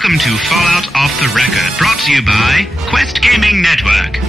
Welcome to Fallout Off the Record, brought to you by Quest Gaming Network.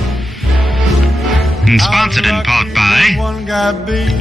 And sponsored in part by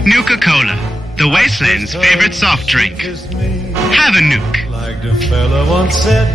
Nuka Cola, the Wasteland's favorite soft drink. Have a nuke. Like the fella once said.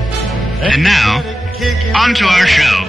And now, on to our show.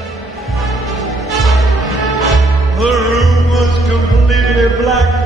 The room was completely black.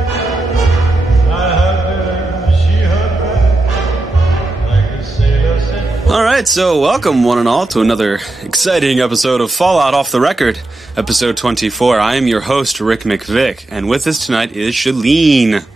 All right, so welcome one and all to another exciting episode of Fallout Off the Record, episode 24. I am your host, Rick McVick, and with us tonight is Shalene.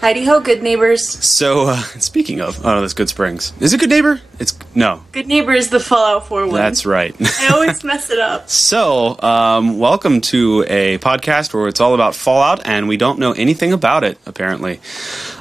Heidi ho, good neighbors. So, uh, speaking of, oh, that's Goodsprings. Is it Goodneighbor? It's, no, Goodneighbor is the Fallout 4 one. that's right. I always mess it up. So, um, welcome to a podcast where it's all about Fallout, and we don't know anything about it, apparently.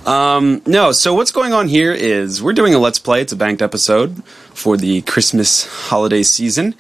Um, no, so what's going on here is we're doing a Let's Play. It's a banked episode for the Christmas holiday season,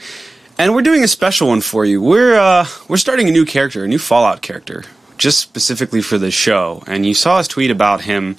and we're doing a special one for you. We're uh, we're starting a new character, a new Fallout character, just specifically for the show. And you saw us tweet about him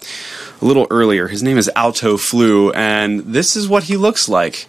a little earlier. His name is Alto Flu, and this is what he looks like.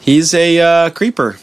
He's a uh, creeper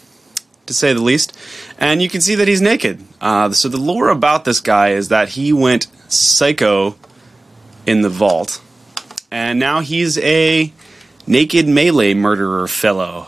to say the least. And you can see that he's naked. Uh, so the lore about this guy is that he went psycho in the vault, and now he's a naked melee murderer fellow.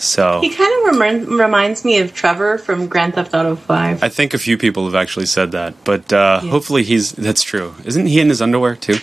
So He kind of rem- reminds me of Trevor from Grand Theft Auto 5. I think a few people have actually said that, but uh, hopefully he's that's true. Isn't he in his underwear too?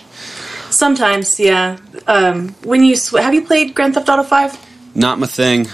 Sometimes, yeah. Um, when you sw- have you played Grand Theft Auto 5? Not my thing.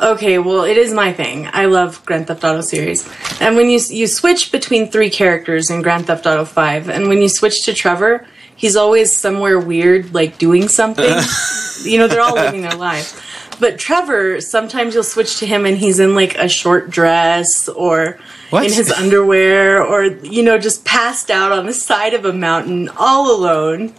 Okay, well, it is my thing. I love Grand Theft Auto series. And when you you switch between three characters in Grand Theft Auto 5, and when you switch to Trevor, he's always somewhere weird, like doing something. you know, they're all living their lives. But Trevor, sometimes you'll switch to him and he's in like a short dress or What? in his underwear or, you know, just passed out on the side of a mountain all alone,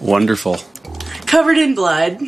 Wonderful. covered in blood.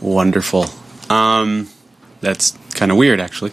Wonderful. Um, that's kind of weird, actually.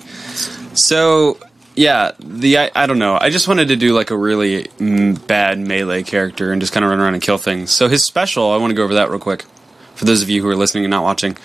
So, yeah, the I, I don't know. I just wanted to do like a really mm, bad melee character and just kind of run around and kill things. So his special, I want to go over that real quick for those of you who are listening and not watching.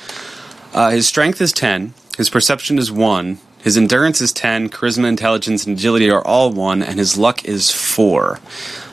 Uh, his strength is ten. His perception is one. His endurance is ten. Charisma, intelligence, and agility are all one, and his luck is four.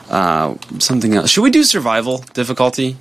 Uh, something else. Should we do survival difficulty?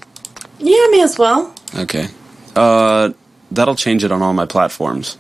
Yeah, may as well. Okay. Uh, that'll change it on all my platforms.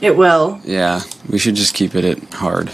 It will. Yeah, we should just keep it at hard.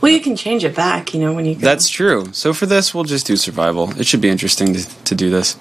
Well, you can change it back, you know, when you go. That's true. So for this, we'll just do survival. It should be interesting to, to do this.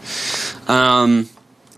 Um,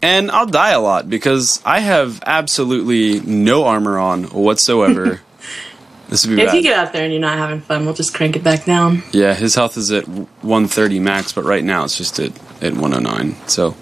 and I'll die a lot because I have absolutely no armor on whatsoever. this would be If bad. you get out there and you're not having fun, we'll just crank it back down. yeah, his health is at 130 max, but right now it's just at, at 109. So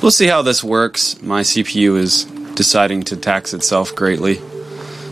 we'll see how this works. My CPU is deciding to tax itself greatly,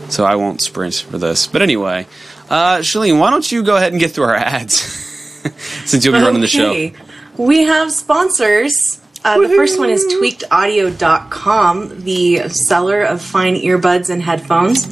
so I won't sprint for this. But anyway, uh, Shalene, why don't you go ahead and get through our ads since you'll be running the show? Okay. We have sponsors. Uh, the first one is tweakedaudio.com, the seller of fine earbuds and headphones.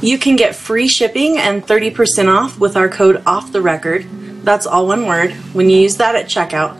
You can get free shipping and 30% off with our code off the record. That's all one word. When you use that at checkout,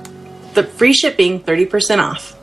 the free shipping, 30% off.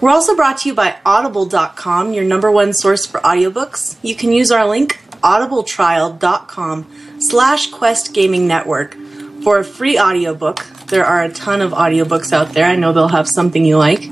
We're also brought to you by audible.com, your number one source for audiobooks. You can use our link audibletrial.com slash quest gaming network for a free audiobook. There are a ton of audiobooks out there. I know they'll have something you like.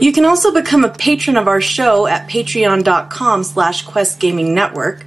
You can also become a patron of our show at patreon.com slash quest gaming network.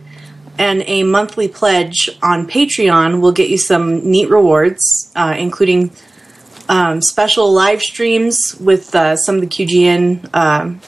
And a monthly pledge on Patreon will get you some neat rewards, uh, including um, special live streams with uh, some of the QGN. Um,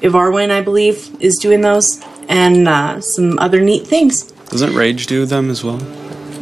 Ivarwin, I believe, is doing those, and uh, some other neat things. Doesn't Rage do them as well?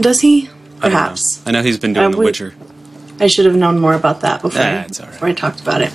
Does he? I don't know. Perhaps. I know he's been doing Uh, The we- Witcher. I should have known more about that before, Ah, right. before I talked about it.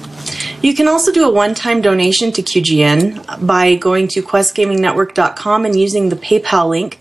You can also do a one-time donation to QGN by going to questgamingnetwork.com and using the PayPal link.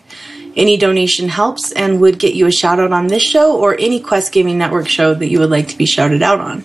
Any donation helps and would get you a shout out on this show or any Quest Gaming Network show that you would like to be shouted out on.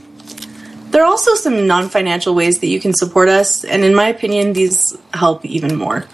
There are also some non financial ways that you can support us, and in my opinion, these help even more.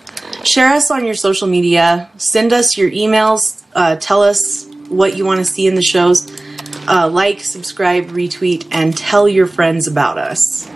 Share us on your social media, send us your emails, uh, tell us what you want to see in the shows, uh, like, subscribe, retweet, and tell your friends about us.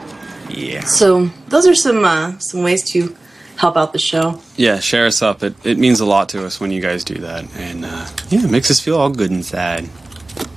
Yeah. So those are some uh, some ways to help out the show. Yeah, share us up. It, it means a lot to us when you guys do that. And uh, yeah, it makes us feel all good and sad.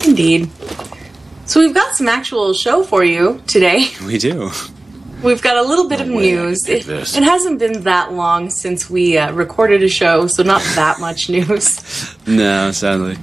Indeed. So we've got some actual show for you today. We do. We've got a little bit of way I news. It, it hasn't been that long since we uh, recorded a show, so not that much news. No, sadly.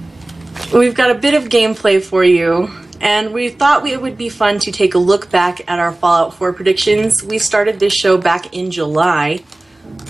We've got a bit of gameplay for you, and we thought it would be fun to take a look back at our Fallout 4 predictions. We started this show back in July,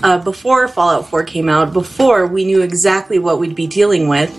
uh, before Fallout 4 came out, before we knew exactly what we'd be dealing with.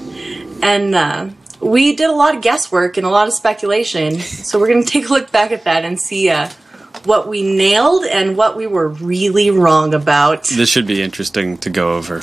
And uh, we did a lot of guesswork and a lot of speculation, so we're going to take a look back at that and see uh, what we nailed and what we were really wrong about. This should be interesting to go over.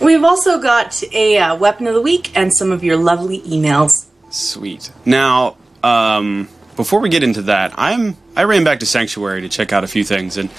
We've also got a uh, weapon of the week and some of your lovely emails. Sweet. Now, um, before we get into that, I'm I ran back to Sanctuary to check out a few things, and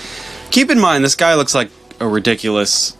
keep in mind this guy looks like a ridiculous,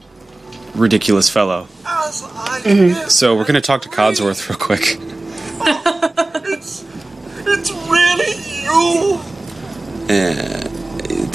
ridiculous fellow. So we're gonna talk to Codsworth real quick. It's, it's really you.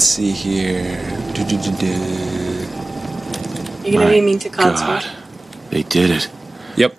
Let's see here. Du-du-du-du. You're gonna My be mean to God. Codsworth. They did it. Yep.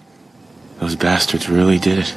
Those bastards really did it.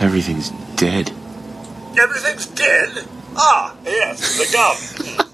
Everything's dead. Everything's dead? Ah, yes, the gun.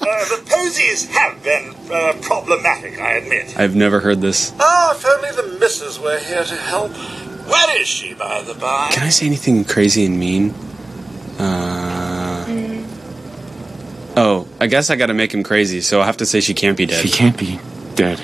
uh, the posies have been uh, problematic, I admit. I've never heard this. Ah, if only the missus were here to help. Where is she, by the by? Can I say anything crazy and mean? Uh. Oh, I guess I gotta make him crazy, so I'll have to say she can't be dead. She can't be dead.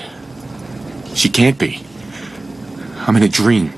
She can't be. I'm in a dream.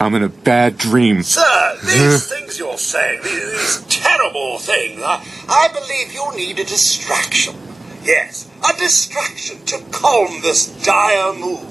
I'm in a bad dream. Sir, these things you're saying, these, these terrible things, I, I believe you need a distraction. Yes, a distraction to calm this dire mood.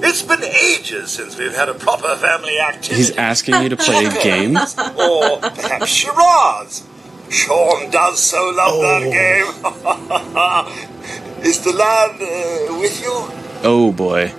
It's been ages since we've had a proper family activity. He's asking me to play a game? or perhaps charades. Sean does so love that oh. game. Is the lad uh, with you? Oh boy.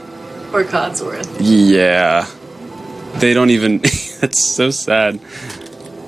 Or Codsworth. Yeah. They don't even. That's so sad.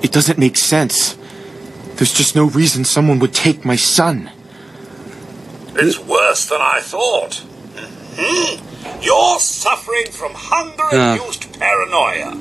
It doesn't make sense. There's just no reason someone would take my son. It's worse than I thought. Mhm. You're suffering from hunger-induced paranoia.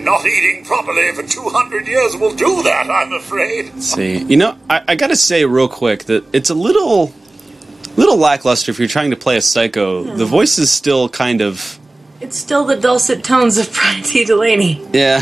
Not eating properly for 200 years will do that, I'm afraid. Let's see. You know, I, I gotta say real quick that it's a little. Little lackluster if you're trying to play a psycho. Hmm. The voice is still kind of. It's still the dulcet tones of Brian T. Delaney. Yeah.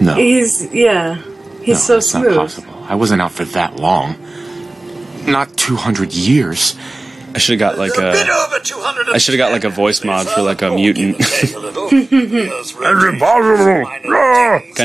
No. He's yeah. He's no, so it's not smooth. possible. I wasn't out for that long. Not 200 years. I should have got like a bit a. over 200. I should've got, like, a voice mod for, like, a mutant. kind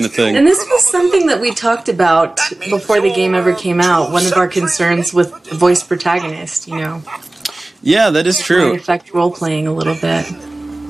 of thing. And this was something that we talked about before the game ever came out. One of our concerns with the voice protagonist, you know, Yeah, that is might true. affect role playing a little bit.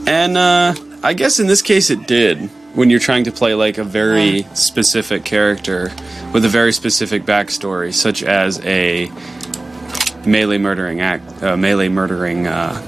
And uh, I guess in this case it did. When you're trying to play like a very specific character with a very specific backstory, such as a melee murdering act, uh, melee murdering uh,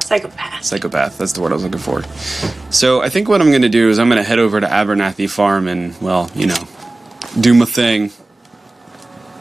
Psychopath. psychopath. That's the word I was looking for. So I think what I'm going to do is I'm going to head over to Abernathy Farm and, well, you know, do my thing.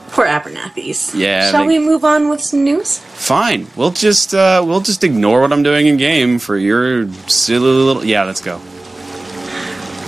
Poor Abernathy's. Yeah, Shall we move on with some news? Fine. We'll just uh, we'll just ignore what I'm doing in game for your silly little. Yeah, let's go.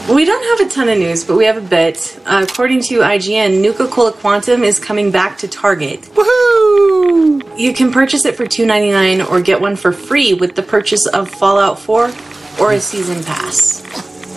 We don't have a ton of news, but we have a bit. Uh, according to IGN, Nuka Cola Quantum is coming back to Target. Woohoo! You can purchase it for $2.99 or get one for free with the purchase of Fallout 4 or a season pass.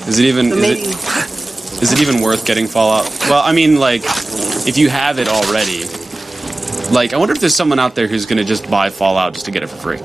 Is it even? But Is maybe it, is it even worth getting Fallout? Well, I mean, like, if you have it already, like, I wonder if there's someone out there who's gonna just buy Fallout just to get it for free.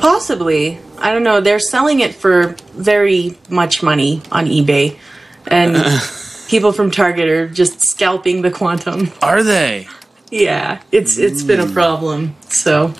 Possibly. I don't know. They're selling it for very much money on eBay, and people from Target are just scalping the Quantum. Are they? Yeah, it's it's been a hmm. problem. So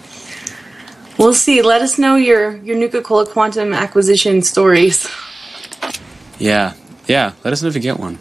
we'll see. Let us know your your Nuka Cola Quantum acquisition stories. Yeah, yeah. Let us know if you get one.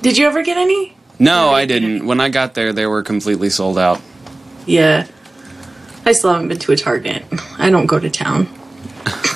Did you ever get any? No, I didn't. When I got there, they were completely sold out. Yeah. I still haven't been to a Target. I don't go to town.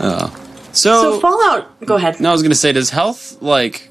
Uh, so So, Fallout. Go ahead. no, I was gonna say, does health like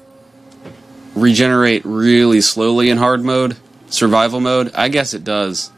regenerate really slowly in hard mode, survival mode? I guess it does.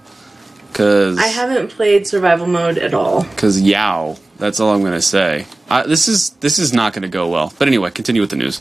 Cause I haven't played survival mode at all. Cause yow, that's all I'm gonna say. I, this is this is not gonna go well. But anyway, continue with the news.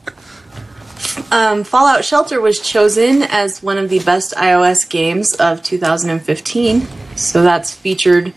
Um, Fallout Shelter was chosen as one of the best iOS games of 2015. So that's featured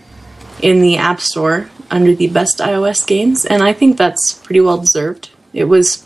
in the App Store under the best iOS games, and I think that's pretty well deserved. It was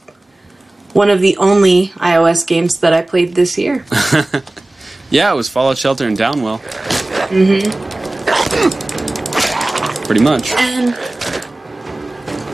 one of the only iOS games that I played this year. yeah, it was Fallout Shelter and Downwell. Mm-hmm. Pretty much. And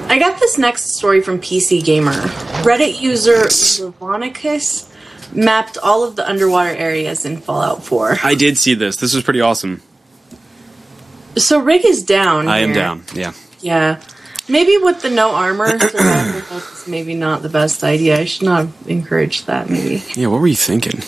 I got this next story from PC Gamer. Reddit user Levonicus mapped all of the underwater areas in Fallout 4. I did see this. This was pretty awesome. So Rig is down. I am here. down. Yeah. Yeah. Maybe with the no armor, survival is maybe not the best idea. I should not have encouraged that. Maybe Yeah. What were you thinking?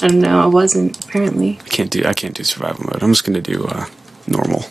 I don't know. I wasn't apparently. I can't do. I can't do survival mode. I'm just gonna do uh, normal.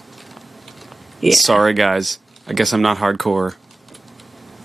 Yeah. Sorry, guys. I guess I'm not hardcore.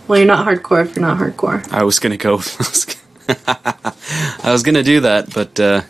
Well, you're not hardcore if you're not hardcore. I was gonna go. I was gonna- I was gonna do that, but uh,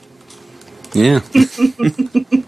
yeah.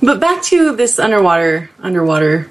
But back to this underwater underwater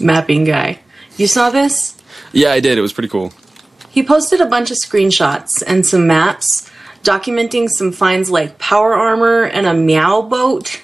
mapping guy. You saw this? Yeah, I did. It was pretty cool. He posted a bunch of screenshots and some maps documenting some finds like power armor and a meow boat,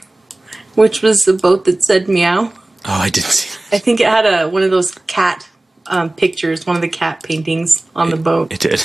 which was the boat that said meow. Oh, I didn't see. I think it had a one of those cat um, pictures, one of the cat paintings on the boat. It did.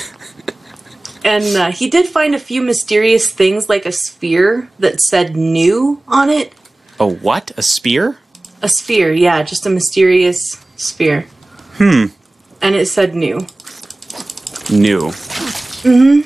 And uh, he did find a few mysterious things like a sphere that said new on it. A what? A spear? A sphere, yeah, just a mysterious sphere. Hmm. And it said new. New. Mm-hmm.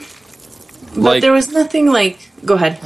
But Like there was nothing like. Go ahead.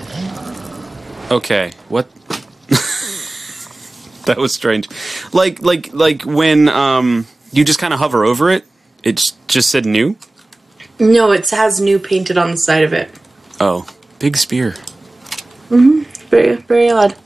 okay, what? that was strange. Like like like when um you just kind of hover over it, it just said new. No, it has new painted on the side of it. Oh, big spear. Mhm. Very, very odd.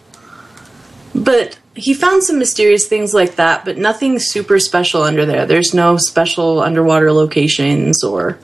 But he found some mysterious things like that, but nothing super special under there. There's no special underwater locations or.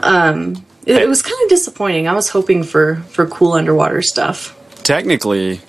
Um, it, it was kind of disappointing. I was hoping for for cool underwater stuff. Technically,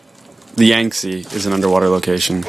the Yangtze is an underwater location.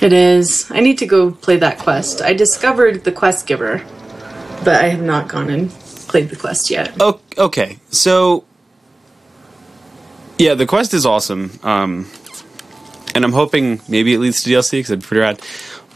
It is. I need to go play that quest. I discovered the quest giver, but I have not gone and played the quest yet. Oh, okay. So, yeah, the quest is awesome. Um, and I'm hoping maybe it leads to DLC because it'd be pretty rad.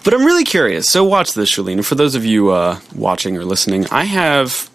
But I'm really curious. So watch this, Shalene. For those of you uh, watching or listening, I have,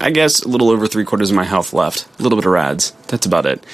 I guess, a little over three quarters of my health left. A little bit of rads. That's about it.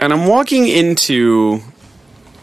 And I'm walking into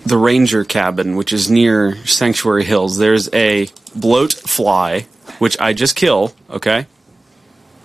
the ranger cabin, which is near Sanctuary Hills. There's a bloatfly, which I just kill. Okay,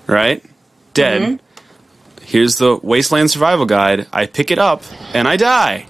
right? Dead. Mm-hmm. Here's the Wasteland Survival Guide. I pick it up and I die.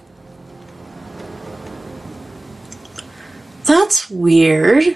That's weird.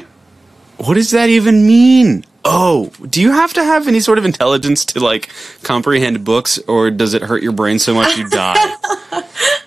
What does that even mean? Oh, do you have to have any sort of intelligence to like comprehend books, or does it hurt your brain so much you die?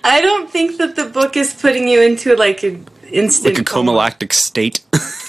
I don't think that the book is putting you into like an instant like a comalactic state?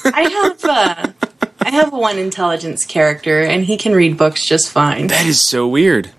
I have uh, I have one intelligence character, and he can read books just fine. that is so weird.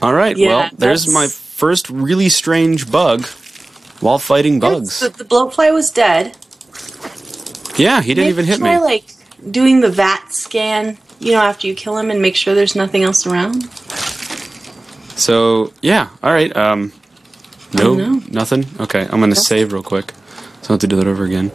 All right, Yeah, well, there's my first really strange bug while fighting bugs. The, the bloatfly was dead. Yeah, he didn't Maybe even hit me. Like doing the VATS scan, you know, after you kill him, and make sure there's nothing else around. So yeah, all right. Um, no, nothing. Okay, I'm gonna save real quick, so I don't have to do that over again,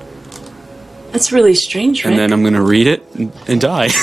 That's really strange, right? and then I'm gonna read it and, and die.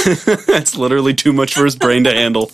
That's literally too much for his brain to handle.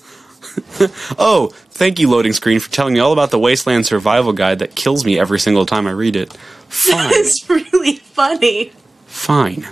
oh, thank you, loading screen, for telling me all about the Wasteland Survival Guide that kills me every single time I read it. Fine, it's really funny. fine.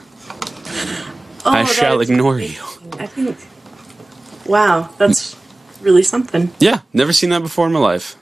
Oh, I shall ignore you. I think. Wow, that's really something. Yeah, never seen that before in my life.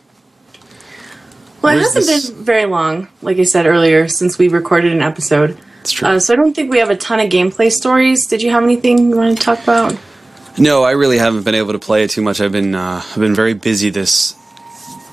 Well, it hasn't this- been very long, like I said earlier, since we recorded an episode. It's true. Uh, so I don't think we have a ton of gameplay stories. Did you have anything you want to talk about? No, I really haven't been able to play it too much. I've been uh, I've been very busy this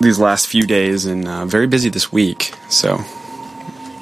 these last few days and uh, very busy this week. So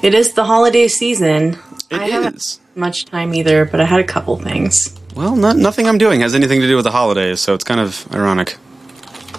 It is the holiday season. It I haven't much time either, but I had a couple things. Well, not, nothing I'm doing has anything to do with the holidays, so it's kind of ironic.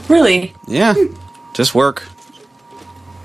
Really? Yeah, just work.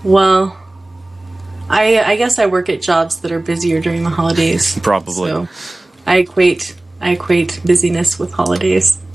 Well, I I guess I work at jobs that are busier during the holidays. Probably. So I equate I equate busyness with holidays.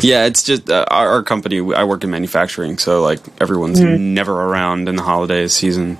Yeah, it's just uh, our, our company. I work in manufacturing, so like everyone's Mm-hmm. never around in the holiday season.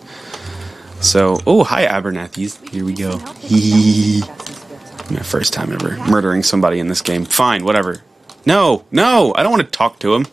So, oh, hi Abernathy's. Here we go. My first time ever murdering somebody in this game. Fine, whatever. No, no, I don't want to talk to him.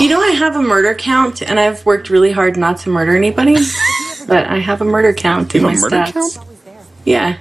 You know, I have a murder count, and I've worked really hard not to murder anybody. but I have a murder count in You my have a murder stats. count? Yeah,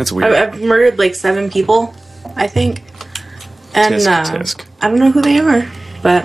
That's weird. I've, I've murdered like seven people, I think. And Tisk, uh, tisk. I don't know who they are, but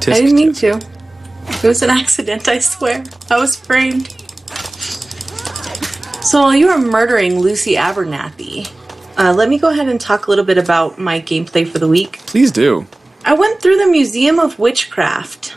Tisk, I didn't mean to. It was an accident, I swear. I was framed. So while you were murdering Lucy Abernathy, uh, let me go ahead and talk a little bit about my gameplay for the week. Please do. I went through the Museum of Witchcraft.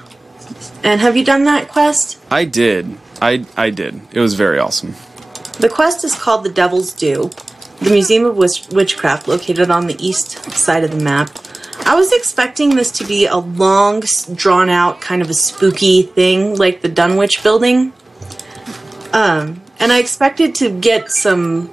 And have you done that quest? I did. I I did. It was very awesome. The quest is called the Devil's Due, the Museum of Witch- Witchcraft located on the east side of the map. I was expecting this to be a long, drawn out, kind of a spooky thing like the Dunwich building. Um, and I expected to get some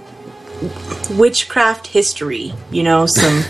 witchcraft history, you know, some.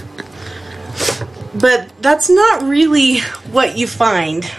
but that's not really what you find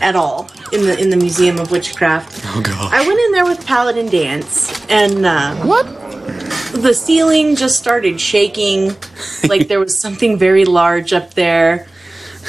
at all in the in the Museum of Witchcraft. Oh god. I went in there with Paladin Danse, and uh, what? The ceiling just started shaking, like there was something very large up there.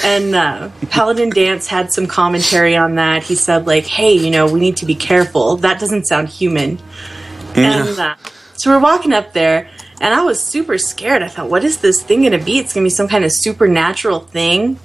And uh, Paladin Danse had some commentary on that. He said, like, "Hey, you know, we need to be careful. That doesn't sound human." And uh, so we're walking up there, and I was super scared. I thought, "What is this thing going to be? It's going to be some kind of supernatural thing."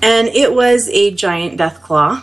And it was a giant Deathclaw.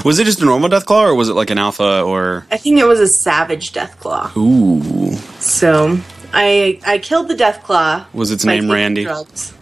Was it just a normal Deathclaw, or was it like an alpha, or I think it was a savage Deathclaw. ooh? So I I killed the Deathclaw. Was its name Randy? drugs.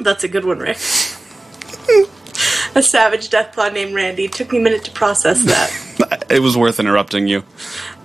That's a good one, Rick. a savage Deathclaw named Randy. Took me a minute to process that. It was worth interrupting you.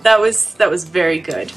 that was that was very good.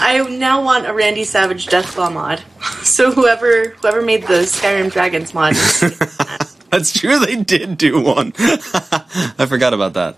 I now want a Randy Savage Deathclaw mod. So whoever whoever made the Skyrim Dragons mod, That's true. They did do one. I forgot about that.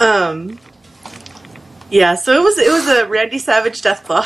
Um. Yeah, so it was it was a Randy Savage Deathclaw.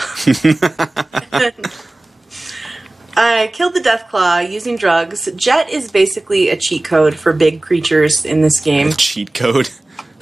I killed the Deathclaw using drugs. Jet is basically a cheat code for big creatures in this game. Cheat code.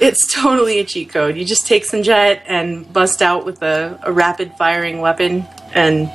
It's totally a cheat code. You just take some jet and bust out with a, a rapid firing weapon, and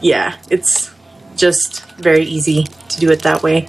yeah, it's just very easy to do it that way.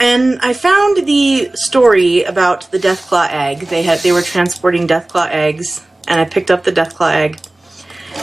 And I found the story about the Deathclaw egg. They had they were transporting Deathclaw eggs, and I picked up the Deathclaw egg.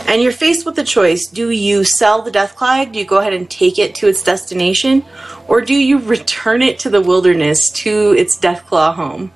And you're faced with the choice: do you sell the Deathclaw egg? Do you go ahead and take it to its destination, or do you return it to the wilderness to its Deathclaw home?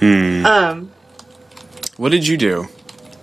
Um, What did you do?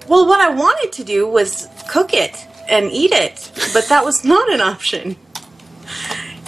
well, what I wanted to do was cook it and eat it, but that was not an option.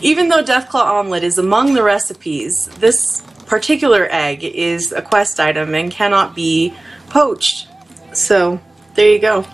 Even though Deathclaw omelet is among the recipes, this particular egg is a quest item and cannot be poached. So, there you go.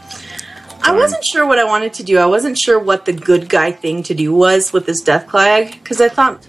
I wasn't sure what I wanted to do. I wasn't sure what the good guy thing to do was with this Deathclaw egg, because I thought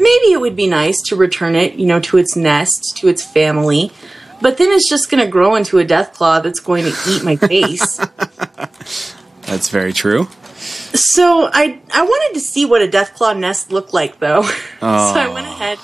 maybe it would be nice to return it, you know, to its nest, to its family. But then it's just going to grow into a Deathclaw that's going to eat my face. That's very true. so I I wanted to see what a Deathclaw nest looked like, though. so I went oh. ahead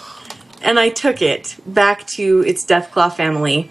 and I took it back to its Deathclaw family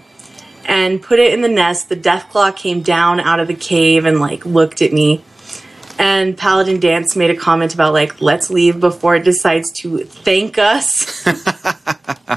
and put it in the nest. The Deathclaw came down out of the cave and like looked at me. And Paladin Danse made a comment about like, let's leave before it decides to thank us.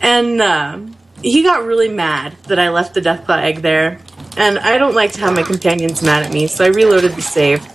and uh, he got really mad that I left the Deathclaw egg there. And I don't like to have my companions mad at me, so I reloaded the save.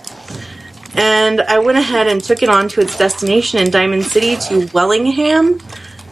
And I went ahead and took it on to its destination in Diamond City to Wellingham,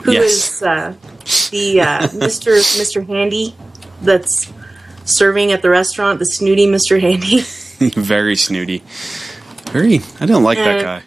who is Yes. uh, the uh, Mr. Mr. Handy that's serving at the restaurant, the snooty Mr. Handy. Very snooty. Very. I don't like that Eh. guy.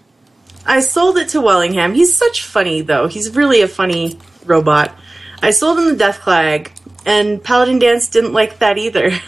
I sold it to Wellingham. He's such funny though. He's really a funny robot. I sold him the Deathclaw egg, and Paladin Danse didn't like that either. and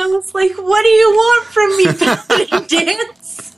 I was like, "What do you want from me, Paladin Danse?"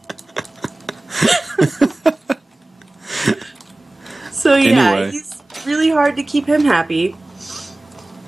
so yeah, Anyway. he's really hard to keep him happy.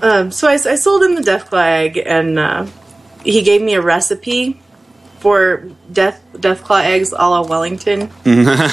Um, so I, I sold him the Deathclaw egg, and uh, he gave me a recipe for death Deathclaw eggs a la Wellington.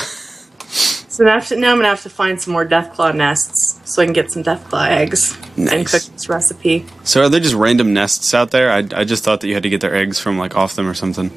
so now, to, now I'm gonna have to find some more Deathclaw nests so I can get some Deathclaw eggs and cook this recipe. So are there just random nests out there? I, I just thought that you had to get their eggs from like off them or something.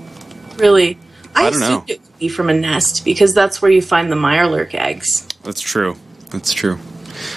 Really, I, I don't know. it would be from a nest because that's where you find the Mirelurk eggs. That's true. That's true.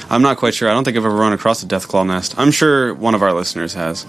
I'm not quite sure. I don't think I've ever run across a Deathclaw nest. I'm sure one of our listeners has.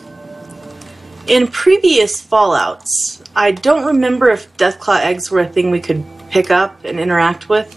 In previous Fallout's, I don't remember if Deathclaw eggs were a thing we could pick up and interact with,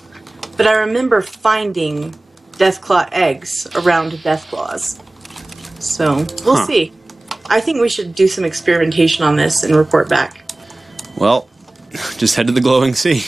but I remember finding Deathclaw eggs around Deathclaws. So we'll Huh. see. I think we should do some experimentation on this and report back. Well, just head to the glowing sea.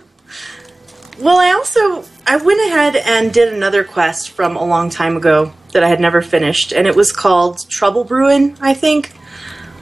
Well, I also I went ahead and did another quest from a long time ago that I had never finished, and it was called Trouble Brewing, I think.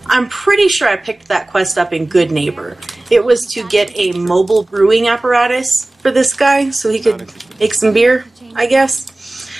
I'm pretty sure I picked that quest up in Goodneighbor. It was to get a mobile brewing apparatus for this guy so he could make some beer, I guess.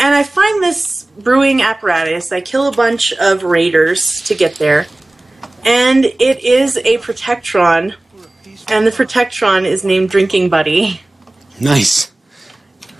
And I find this brewing apparatus. I kill a bunch of raiders to get there. And it is a Protectron. And the Protectron is named Drinking Buddy. Nice.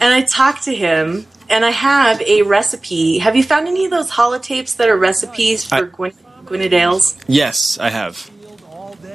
And I talked to him, and I have a recipe. Have you found any of those holotapes that are recipes for I- Gwyn- Gwinnett Ale's? Yes, I have.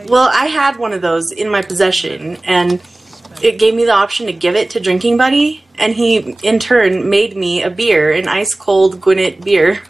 Well, I had one of those in my possession, and it gave me the option to give it to Drinking Buddy, and he, in turn, made me a beer, an ice cold Gwinnett beer.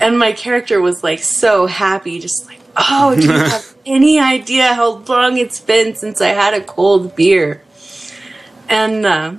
And my character was like so happy, just like, oh, do you have any idea how long it's been since I had a cold beer? And uh,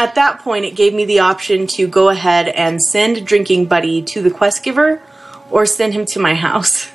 at that point, it gave me the option to go ahead and send Drinking Buddy to the quest giver or send him to my house.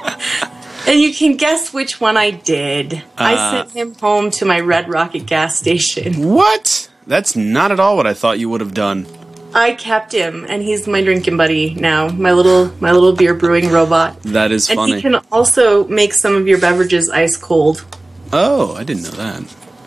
and you can guess which one I did. I uh, sent him home to my Red Rocket gas station. What? That's not at all what I thought you would have done. I kept him, and he's my drinking buddy now. My little my little beer brewing robot. That is And funny. he can also make some of your beverages ice cold. oh, I didn't know that.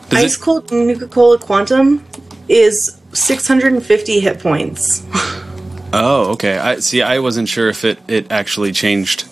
Does Ice it, cold Nuka Cola Quantum is 650 hit points. oh, okay. I see. I wasn't sure if it it actually changed.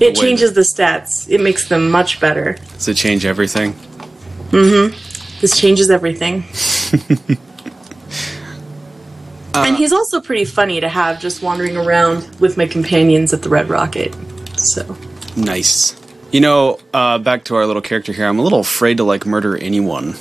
It changes the stats. It makes them much better. Does it change everything? Mm-hmm. This changes everything. and he's also pretty funny to have just wandering around with my companions at the Red Rocket. So, Nice. You know, uh, back to our little character here. I'm a little afraid to like murder anyone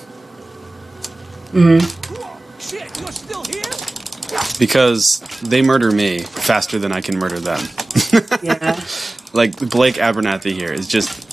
Shit, you're still here? because they murder me faster than I can murder them. yeah. like Blake Abernathy here is just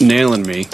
nailing me.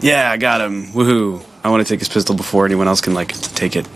Yeah, I got him. Woohoo. I want to take his pistol before anyone else can like take it.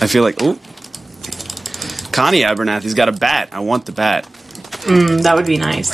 I feel like oh Connie Abernathy's got a bat. I want the bat. Mm, that would be nice.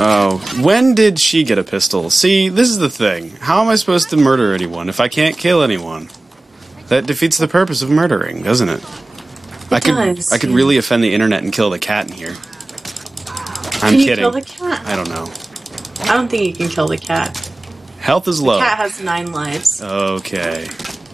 Oh, when did she get a pistol? See, this is the thing. How am I supposed to murder anyone if I can't kill anyone? That defeats the purpose of murdering, doesn't it? I could does, I could yeah. really offend the internet and kill the cat in here. I'm Can you kidding. kill the cat? I don't know. I don't think you can kill the cat. Health is low. The cat has nine lives. Okay.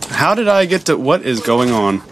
How did I get to what is going on? Can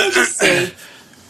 I just say,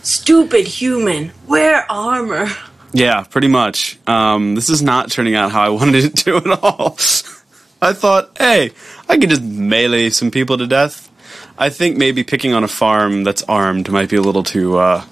stupid human, wear armor. Yeah, pretty much. Um, this is not turning out how I wanted it to at all. I thought, hey, I could just melee some people to death. I think maybe picking on a farm that's armed might be a little too uh,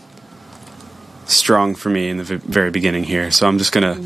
strong for me in the v- very beginning here. So I'm just gonna,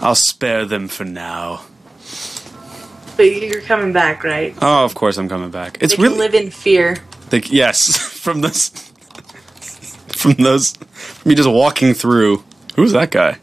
I'll spare them for now. But you're coming back, right? Oh, of course I'm coming back. It's they really live in fear. They, yes, from this, from those, from me just walking through. Who's that guy?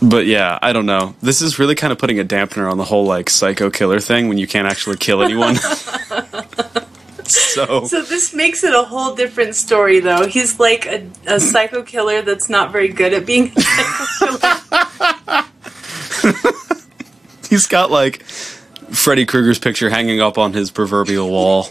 But yeah, I don't know. This is really kind of putting a dampener on the whole like psycho killer thing when you can't actually kill anyone. so So this makes it a whole different story, though. He's like a, a psycho killer that's not very good at being a psycho killer. he's got like Freddy Krueger's picture hanging up on his proverbial wall.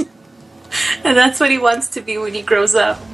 And that's what he wants to be when he grows up.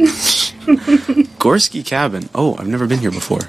Gorski Cabin. Oh, I've never been here before.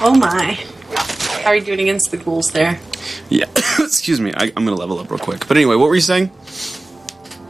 Oh my. How are you doing against the ghouls there? Yeah. Excuse me. I, I'm gonna level up real quick. But anyway, what were you saying?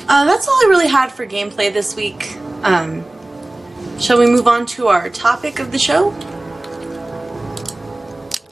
Uh, that's all I really had for gameplay this week. Um, shall we move on to our topic of the show?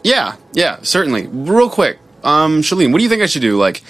Yeah, yeah, certainly. Real quick, um, Shalene, what do you think I should do? Like,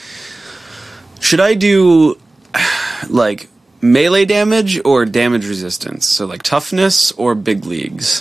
should I do like melee damage or damage resistance? So like toughness or big leagues?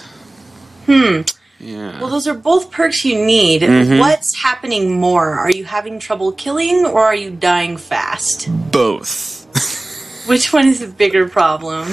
Hmm. Yeah. Well, those are both perks you need. What's happening more? Are you having trouble killing or are you dying fast? Both. Which one is the bigger problem?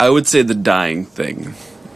I would say the dying thing.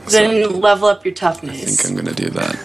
Then level up your toughness. I think I'm gonna do that.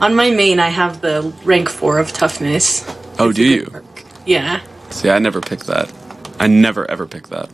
On my main, I have the rank 4 of toughness. Oh, It's do you? perk. Yeah. See, I never picked that. I never ever pick that.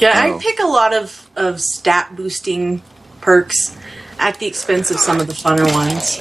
Yeah, Oh. I pick a lot of, of stat boosting perks at the expense of some of the funner ones.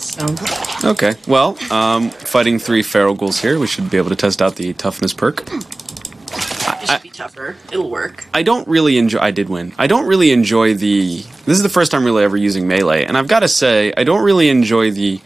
So, Okay. Well, um, fighting three feral ghouls here, we should be able to test out the toughness perk. it should be tougher. It'll work. I don't really enjoy. I did win. I don't really enjoy the. This is the first time really ever using melee, and I've got to say, I don't really enjoy the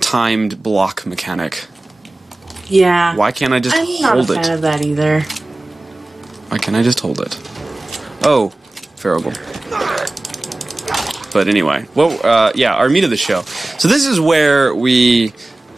timed block mechanic. Yeah. Why can't I just hold it? I'm not a fan it? of that either. Why can't I just hold it? Oh, ghoul. But anyway, well, uh, yeah, our meat of the show. So this is where we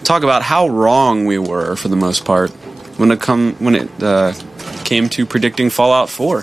talk about how wrong we were for the most part when it come when it uh, came to predicting Fallout Four.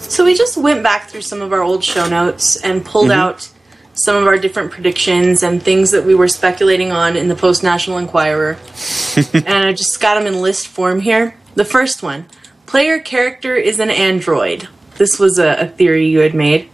So we just went back through some of our old show notes and pulled Mm-hmm. out some of our different predictions and things that we were speculating on in the Post National Enquirer. and I just got them in list form here. The first one player character is an android. This was a, a theory you had made.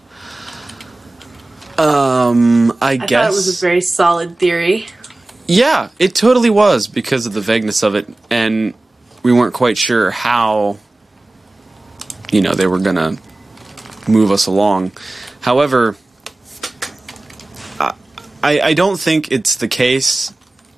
Um, I, I guess thought it was a very solid theory. Yeah, it totally was because of the vagueness of it, and we weren't quite sure how, you know, they were gonna move us along. However, I, I don't think it's the case,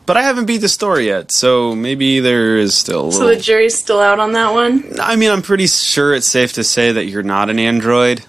but I haven't beat the story yet, so maybe there is still. A So the jury's still out on that one? I mean, I'm pretty sure it's safe to say that you're not an android.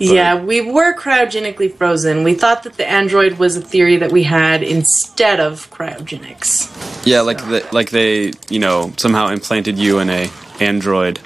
Yeah, we were cryogenically frozen. We thought that the android was a theory that we had instead of cryogenics. Yeah, like the, like they, you know, somehow implanted you in a android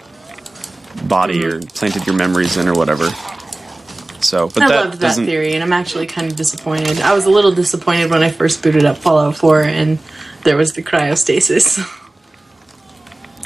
body mm-hmm. or planted your memories in or whatever. So, but I that loved that theory, and I'm actually kind of disappointed. I was a little disappointed when I first booted up Fallout 4 and there was the cryostasis.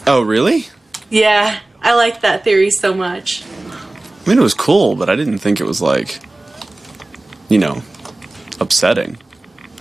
Oh, really? yeah, I liked that theory so much. I mean, it was cool, but I didn't think it was like, you know, upsetting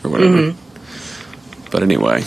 or whatever. Mm-hmm. But anyway,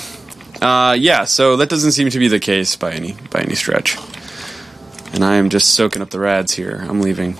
uh, yeah. So that doesn't seem to be the case by any by any stretch. And I am just soaking up the rads here. I'm leaving.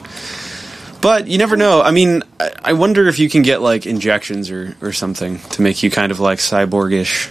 But you never know. I mean, I, I wonder if you can get like injections or, or something to make you kind of like cyborgish.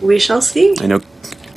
We shall see. I know.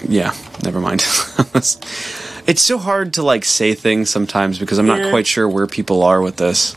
Yeah, never mind. it's so hard to like say things sometimes because I'm not quite sure where people are with this.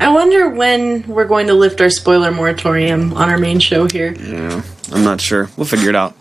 I wonder when we're going to lift our spoiler moratorium on our main show here. Yeah, I'm not sure. We'll figure it out.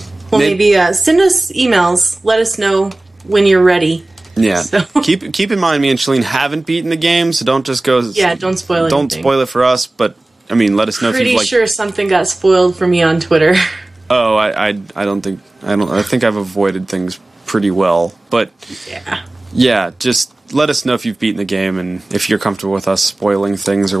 Well, May- maybe uh, send us emails. Let us know when you're ready. Yeah. So- keep keep in mind, me and Shalene haven't beaten the game, so don't just go. Yeah, don't spoil it. Don't anything. spoil it for us. But I mean, let us know if Pretty you've like. sure something got spoiled for me on Twitter. Oh, I, I I don't think I don't. I think I've avoided things pretty well. But yeah. yeah, just let us know if you've beaten the game and if you're comfortable with us spoiling things or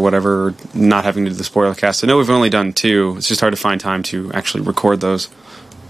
whatever, not having to do the spoiler cast. I know we've only done two. It's just hard to find time to actually record those.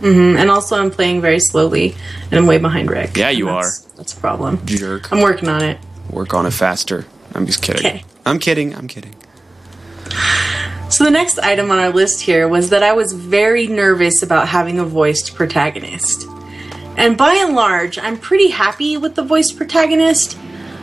Mm-hmm. And also, I'm playing very slowly, and I'm way behind Rick. Yeah, you that's, That's a problem. Jerk. I'm working on it. Work on it faster. I'm just kidding. Okay. I'm kidding. I'm kidding. So the next item on our list here was that I was very nervous about having a voiced protagonist. And by and large, I'm pretty happy with the voiced protagonist,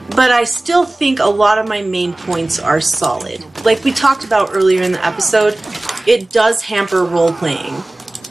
but I still think a lot of my main points are solid. Like we talked about earlier in the episode, it does hamper role playing.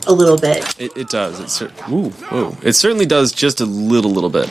A little bit. It, it does. It, cer- ooh, whoa. it certainly does just a little, little bit.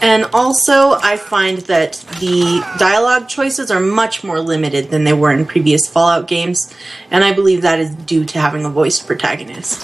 And also, I find that the dialogue choices are much more limited than they were in previous Fallout games, and I believe that is due to having a voiced protagonist.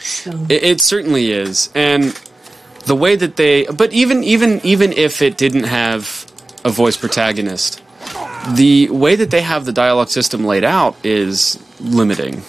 So, It, it certainly is, and the way that they, but even even even if it didn't have a voice protagonist, the way that they have the dialogue system laid out is limiting.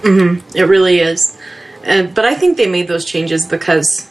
Mm-hmm. it really is. And, but I think they made those changes because,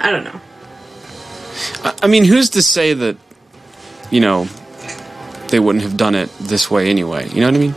I don't know. I, I mean, who's to say that, you know, they wouldn't have done it this way anyway? You know what I mean?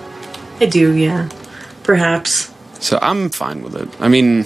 I do, yeah. Perhaps. So I'm fine with it. I mean,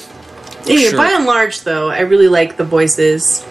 Anyway, Sure. by and large, though, I really like the voices.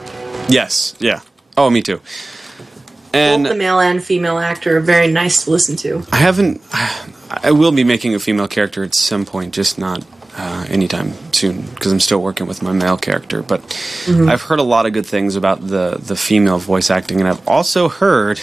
yes, yeah. Oh, me too. Both And the male and female actor are very nice to listen to. I haven't. I will be making a female character at some point, just not uh, anytime soon, because I'm still working with my male character. But I've heard a lot of good things about the the female voice acting, and I've also heard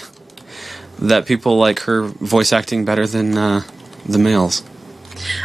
that people like her voice acting better than uh, the males.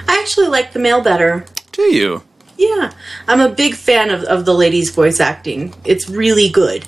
I actually like the male better. Do you? Yeah, I'm a big fan of, of the ladies' voice acting. It's really good,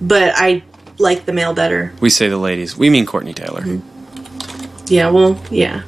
but I like the male better. We say the ladies. We mean Courtney Taylor. Yeah, well, yeah.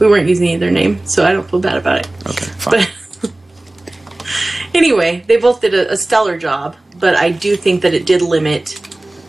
We weren't using either name, so I don't feel bad about it. Okay, fine. But anyway, they both did a, a stellar job, but I do think that it did limit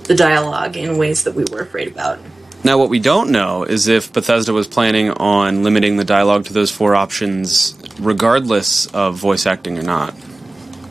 the dialogue in ways that we were afraid about. Now, what we don't know is if Bethesda was planning on limiting the dialogue to those four options, regardless of voice acting or not.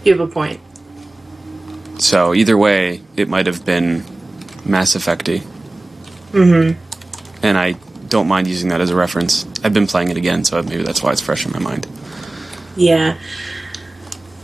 You have a point. So either way, it might have been Mass Effecty. Mm-hmm. And I don't mind using that as a reference. I've been playing it again, so maybe that's why it's fresh in my mind. Yeah.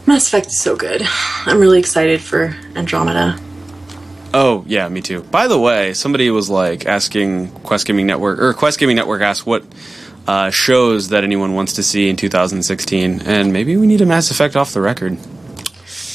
Mass Effect is so good. I'm really excited for Andromeda. Oh yeah, me too. By the way, somebody was like asking Quest Gaming Network or Quest Gaming Network asked what uh, shows that anyone wants to see in 2016, and maybe we need a Mass Effect off the record.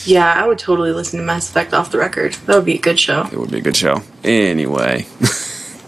Yeah, I would totally listen to Mass Effect off the record. That would be a good show. It would be a good show. Anyway,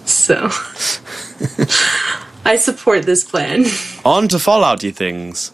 So. I support this plan. on to Fallouty things.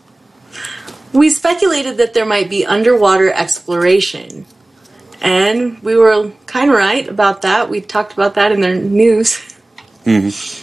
We speculated that there might be underwater exploration. And we were kind of right about that. We talked about that in the news. Mhm.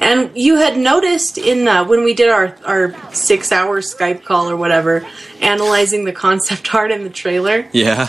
And you had noticed in uh, when we did our, our six hour Skype call or whatever, analyzing the concept art in the trailer, Yeah.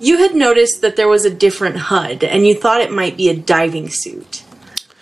you had noticed that there was a different HUD and you thought it might be a diving suit.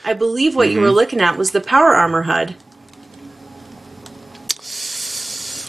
I believe what you were looking at was the power armor HUD.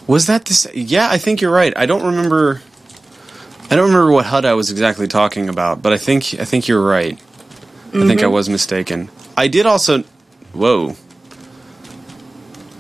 Was that this? Yeah, I think you're right. I don't remember. I don't remember what HUD I was exactly talking about, but I think I think you're right. I think I was mistaken. I did also. Whoa.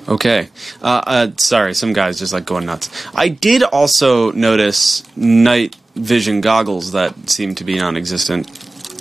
Okay. Uh, uh, sorry, some guys just like going nuts. I did also notice night vision goggles that seem to be non-existent,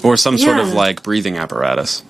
or some sort of like breathing apparatus.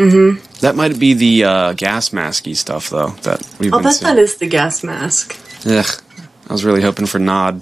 Mm-hmm. That might be the uh, gas masky stuff, though. That we've I'll been bet seeing. that is the gas mask. Ugh. I was really hoping for Nod.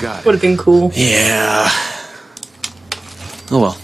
Got Would have been cool. Yeah. Oh well.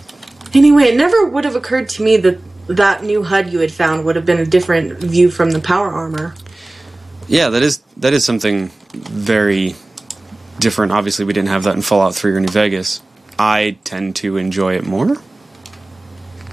Anyway, it never would have occurred to me that that new HUD you had found would have been a different view from the power armor. Yeah, that is that is something very different. Obviously, we didn't have that in Fallout 3 or New Vegas. I tend to enjoy it more.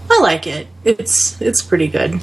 I like it. It's it's pretty good.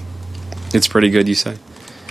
It's pretty good, you say.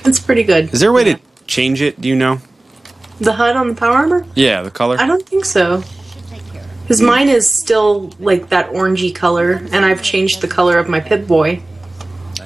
It's pretty good. Is there a way Yeah. to change it? Do you know? the HUD on the power armor? Yeah, the color. I don't think so. Because mine is still like that orangey color, and I've changed the color of my Pip Boy.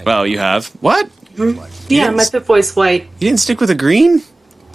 Well, you have. What? Hmm? Yeah, my. Pip Boy's white. You didn't stick with a green?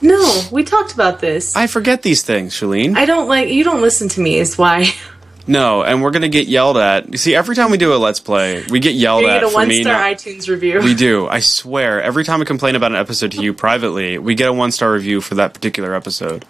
No, we talked about this. I forget these things, Shalene. I don't like you. Don't listen to me. Is why no, and we're gonna get yelled at. You see, every time we do a let's play, we get yelled at get a for one me. star not- iTunes review. We do. I swear. Every time I complain about an episode to you privately, we get a one star review for that particular episode.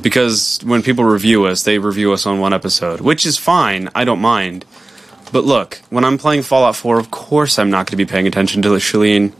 Because when people review us, they review us on one episode, which is fine. I don't mind. But look, when I'm playing Fallout 4, of course I'm not going to be paying attention to Shalene.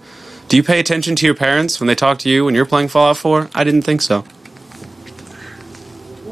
Do you pay attention to your parents when they talk to you when you're playing Fallout 4? I didn't think so.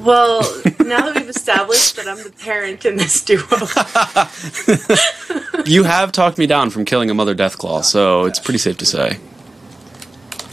Well, now that we've established that I'm the parent in this duo, You have talked me down from killing a Mother Deathclaw, oh so it's pretty safe to say.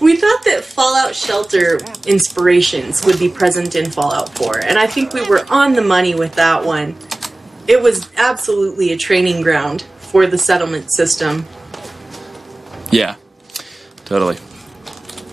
We thought that Fallout Shelter inspirations would be present in Fallout 4, and I think we were on the money with that one. It was absolutely a training ground for the settlement system. Yeah, totally.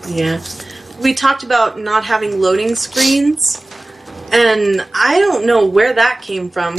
Yeah. We talked about not having loading screens, and I don't know where that came from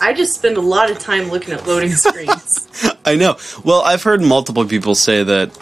I just spend a lot of time looking at loading screens. I know. Well, I've heard multiple people say that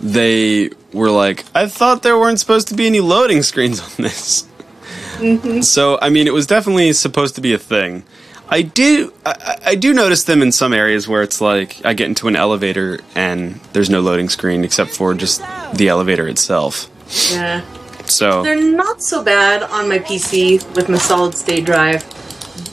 they were like, I thought there weren't supposed to be any loading screens on this. Mm-hmm. So, I mean, it was definitely supposed to be a thing. I do, I, I- I do notice them in some areas where it's like I get into an elevator and there's no loading screen except for just the elevator itself. Yeah. So, They're not so bad on my PC with my solid state drive,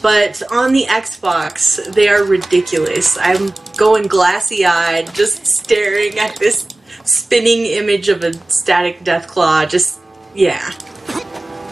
but on the Xbox, they are ridiculous. I'm going glassy eyed, just staring at this spinning image of a static Deathclaw. Just, yeah.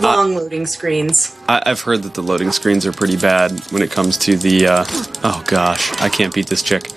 Long loading screens. I, I've heard that the loading screens are pretty bad when it comes to the. Uh, oh gosh, I can't beat this chick.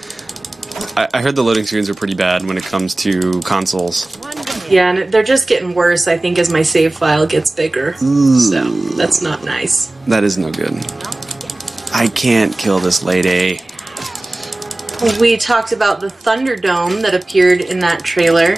I, I heard the loading screens are pretty bad when it comes to consoles. Yeah, and they're just getting worse, I think, as my save file gets bigger. So, that's not nice. That is no good. I can't kill this lady. We talked about the Thunderdome that appeared in that trailer,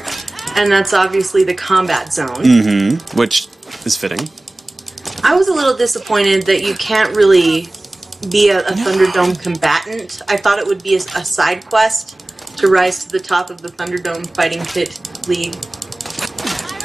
and that's obviously the combat zone. Mm-hmm. Which is fitting. I was a little disappointed that you can't really be a, a Thunderdome combatant. I thought it would be a, a side quest to rise to the top of the Thunderdome Fighting Pit League.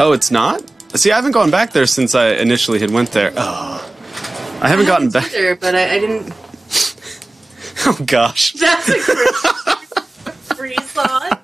Oh, it's not? See, I haven't gone back there since I initially had went there. Oh. I haven't gotten haven't back. there, but I, I didn't. Oh gosh. That's a great freeze on.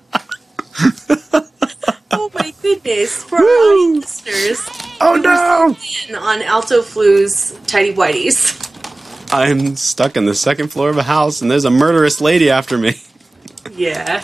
oh my goodness! For our listeners, Oh no! on Alto Flu's Tidy Whities. I'm stuck in the second floor of a house and there's a murderous lady after me. Yeah.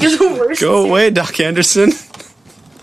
You're the worst. Go away, Doc Anderson.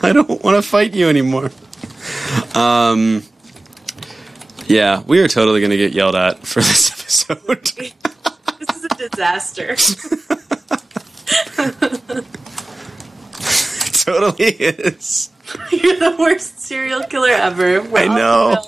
I don't want to fight you anymore. Um. Yeah, we are totally going to get yelled at for this episode. This is a disaster. totally is. You're the worst serial killer ever. We're I know.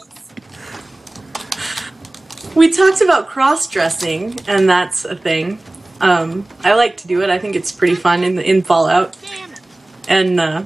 We talked about cross dressing, and that's a thing. Um, I like to do it. I think it's pretty fun in in Fallout, and uh,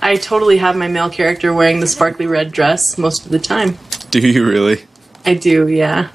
I totally have my male character wearing the sparkly red dress most of the time. Do you really? I do, yeah.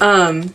Um,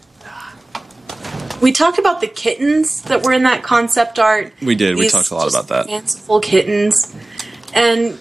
we talked about the kittens that were in that concept art. We did. We talked a lot about that. Fanciful kittens, and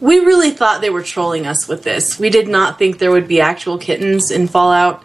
we really thought they were trolling us with this. We did not think there would be actual kittens in Fallout,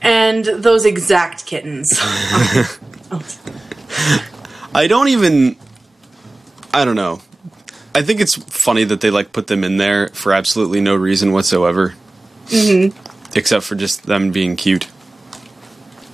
and those exact kittens. I don't even. I don't know. I think it's funny that they like put them in there for absolutely no reason whatsoever. Mm-hmm. Except for just them being cute.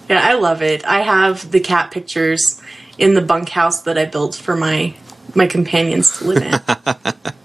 yeah, I love it. I have the cat pictures in the bunkhouse that I built for my my companions to live in.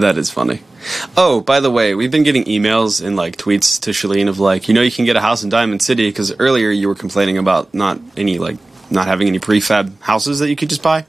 That is funny. Oh, by the way, we've been getting emails and like tweets to Shalene of like, you know, you can get a house in Diamond City because earlier you were complaining about not any like not having any prefab houses that you could just buy.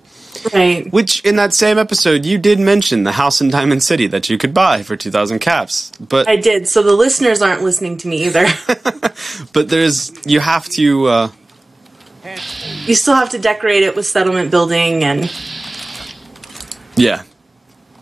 Right. Which in that same episode you did mention the house in Diamond City that you could buy for two thousand caps, but I did. So the listeners aren't listening to me either. but there's you have to. uh you still have to decorate it with settlement building and Yeah,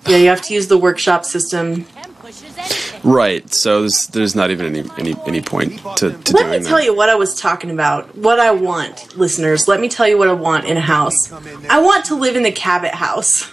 yeah, you have to use the workshop system. Right. So there's there's not even any any any point to, to Let me tell that. you what I was talking about. What I want, listeners. Let me tell you what I want in a house. I want to live in the Cabot house.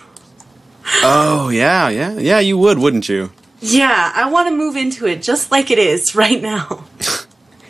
Oh yeah, yeah, yeah. You would, wouldn't you? Yeah, I want to move into it just like it is right now.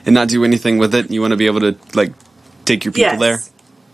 And not do anything with it. You want to be able to like take your people Yes. there,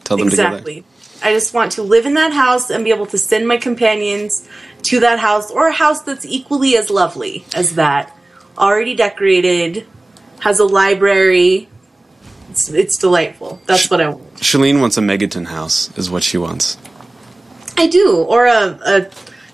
tell them to go Exactly. I just want to live in that house and be able to send my companions to that house or a house that's equally as lovely as that. Already decorated, has a library. It's, it's delightful. That's what I want. Shalene wants a Megaton house, is what she wants. I do, or a, a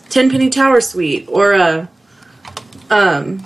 Tenpenny Tower suite, or a um,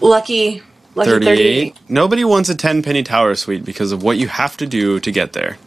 Lucky Lucky 38. 38. Nobody wants a Tenpenny Tower suite because of what you have to do to get there.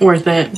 Worth it.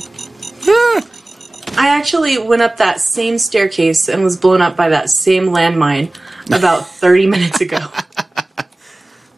I actually went up that same staircase and was blown up by that same landmine about 30 minutes ago,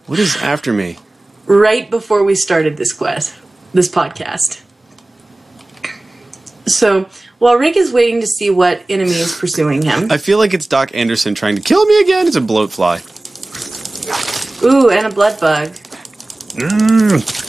What is after me? right before we started this quest, this podcast. So, while Rick is waiting to see what enemy is pursuing him, I feel like it's Doc Anderson trying to kill me again. It's a bloatfly. ooh, and a bloodbug. Mm.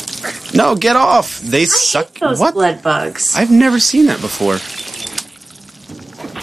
No, get off. They I suck. those What? bloodbugs. I've never seen that before.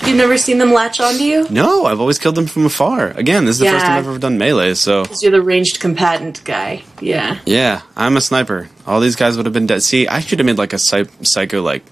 You've never seen them latch onto you? No, I've always killed them from afar. Again, this is the first Yeah. time I've ever done melee, so Because you're the ranged combatant guy. Yeah. yeah, I'm a sniper. All these guys would have been dead. See, I should have made like a psy- psycho like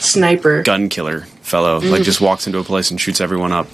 Sniper. gun killer fellow, Mm-hmm. like just walks into a place and shoots everyone up.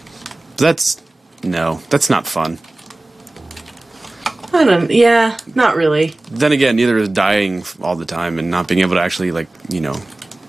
That's no, that's not fun. I don't. Yeah, not really. Then again, neither is dying all the time and not being able to actually like you know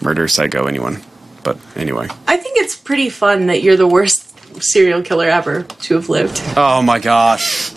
murder psycho anyone. But anyway, I think it's pretty fun that you're the worst serial killer ever to have lived oh my gosh,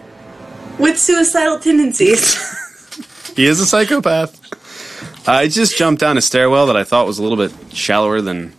with suicidal tendencies. he is a psychopath. I just jumped down a stairwell that I thought was a little bit shallower than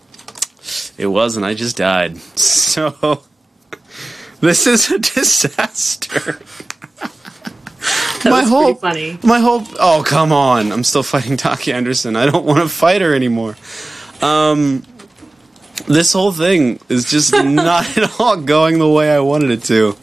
it was, and I just died. So this is a disaster. That my whole funny. my whole oh come on i'm still fighting Taki anderson i don't want to fight her anymore um this whole thing is just not at all going the way i wanted it to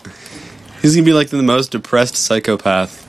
he's gonna be like the most depressed psychopath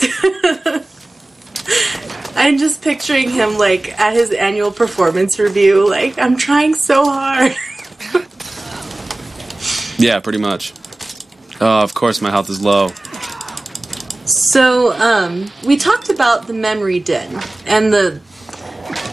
I'm just picturing him like at his annual performance review. Like, I'm trying so hard. yeah pretty much oh of course my health is low So, um, we talked about the memory den and the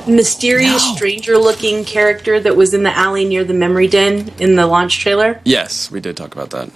mysterious, stranger-looking character that was in the alley near the memory den in the launch trailer. yes we did talk about that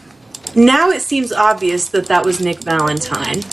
Now it seems obvious that that was Nick Valentine.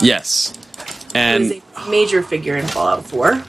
yes and was a major figure in Fallout 4.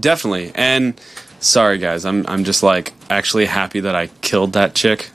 Definitely. And sorry guys, I'm I'm just like actually happy that I killed that chick.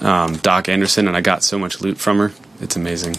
Um, Doc Anderson and I got so much loot from her. It's amazing.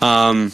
Um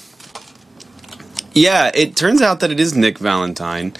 Yeah, it turns out that it is Nick Valentine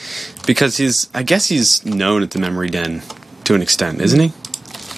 because he's I guess he's known at the Memory Den to an extent, isn't he?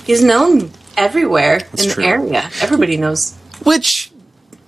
He's known everywhere That's in the area. Everybody knows. Which,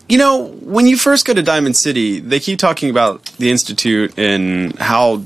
you know, when you first go to Diamond City, they keep talking about the Institute and how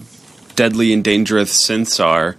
deadly and dangerous synths are.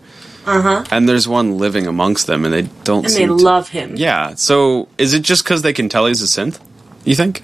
Uh huh. And there's one living amongst them, and they don't And they to- love him. Yeah. So is it just because they can tell he's a synth? You think?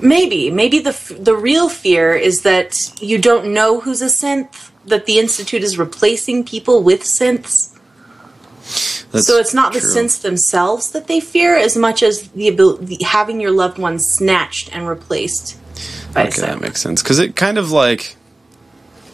Maybe, maybe the f- the real fear is that you don't know who's a synth. That the institute is replacing people with synths. That's so it's not the true. synths themselves that they fear as much as the ability having your loved one snatched and replaced by a Okay, that makes sense. Because it kind of like,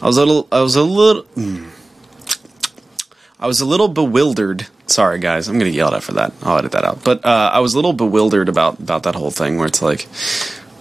I was a little, I was a little, mm. I was a little bewildered. Sorry, guys, I'm gonna yell at for that. I'll edit that out. But uh, I was a little bewildered about about that whole thing where it's like,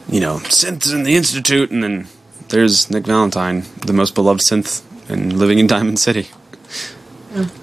you know, synths in the institute, and then there's Nick Valentine, the most beloved synth, and living in Diamond City.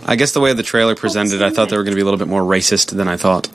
I guess the way the trailer presented, I thought they were going to be a little bit more racist than I thought,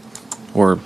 or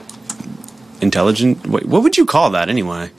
intelligent. Wait, what would you call that anyway?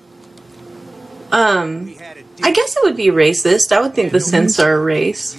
Um, I guess it would be racist. I would think the synths are a race.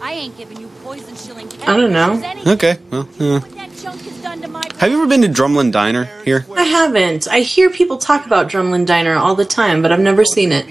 I ain't giving you poison shilling I don't know. Okay, well, yeah. What that junk has done to my Have you ever been to Drumlin Diner here? I haven't. I hear people talk about Drumlin Diner all the time, but I've never seen it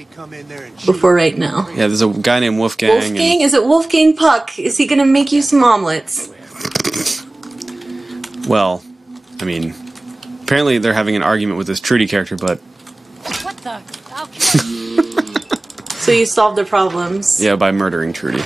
before right now. Yeah, there's a guy named Wolfgang. Wolfgang? Is it Wolfgang Puck? Is he gonna make you some omelets? Well, I mean, apparently they're having an argument with this Trudy character, but What the? I'll kill you. So you solved their problems. yeah, by murdering Trudy.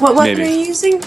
What weapon Maybe. are you using?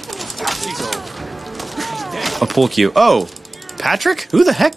A pull cue. Oh, Patrick? Who the heck?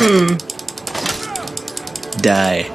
Hmm. Die.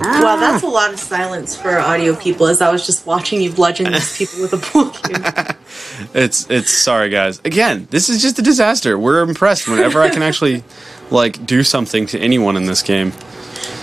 Wow, that's a lot of silence for audio people as I was just watching you bludgeon these people with a pool cue. It's it's sorry guys. Again, this is just a disaster. We're impressed whenever I can actually like do something to anyone in this game.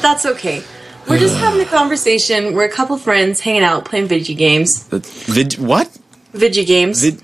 That's okay. We're just having a conversation. We're a couple friends hanging out playing video games. Vid what? Video games. Vid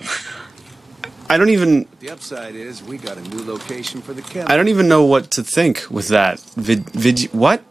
I don't even The upside is we got a new location for the camera. I don't even know what to think with that. Vid vid what?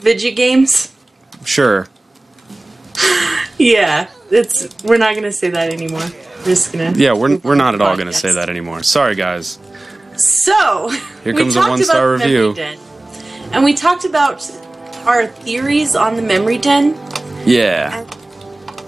Vidget games. Sure. Yeah, it's we're not gonna say that anymore. We're just gonna. Yeah, we're, we're not at all going to say that anymore. Sorry, guys. So Here comes a one-star about the memory review. den. and we talked about our theories on the memory den. Yeah.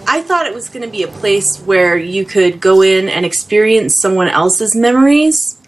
I thought it was going to be a place where you could go in and experience someone else's memories.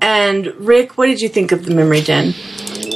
And Rick, what did you think of the memory den?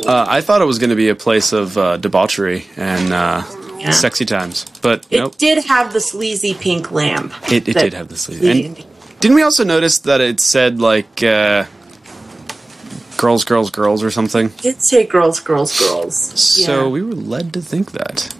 Uh, I thought it was going to be a place of uh, debauchery and uh, Yeah. sexy times, but It nope. did have the sleazy pink lamp. It, it did have the sleazy. And didn't- didn't we also notice that it said like uh, girls, girls, girls or something? did say girls, girls, girls. So Yeah. we were led to think that.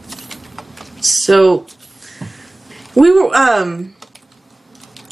So we were um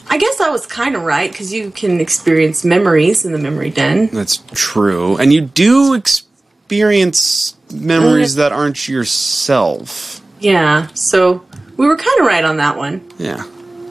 I guess I was kind of right because you can experience memories in the memory den. That's true, and you do experience memories that aren't yourself. Yeah, so we were kind of right on that one. Yeah,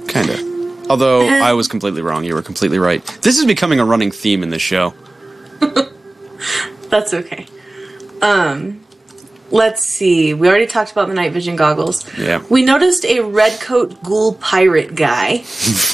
kind of. Although I was completely wrong, you were completely right. This is becoming a running theme in this show. That's okay. Um, let's see. We already talked about the night vision goggles. Yeah. We noticed a red coat ghoul pirate guy.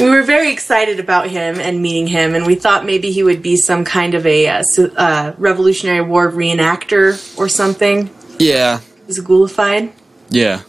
we were very excited about him and meeting him, and we thought maybe he would be some kind of a uh, uh, Revolutionary War reenactor or something. Yeah, He's ghoulified. yeah.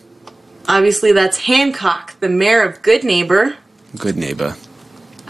Obviously, that's Hancock, the mayor of Goodneighbor. Good neighbor.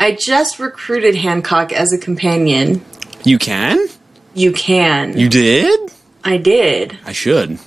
I just recruited Hancock as a companion. You can? You can. You did? I did. I should.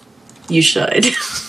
You should.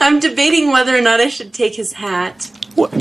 I'm debating whether or not I should take his hat. What?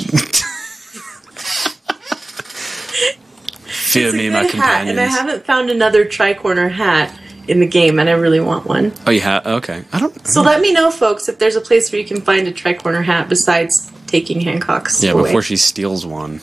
Fear me, my companion. and I haven't found another tricorner hat in the game, and I really want one. oh, you have? Okay. I don't. So let me know, folks, if there's a place where you can find a tricorner hat besides taking Hancock's yeah, away. before she steals one.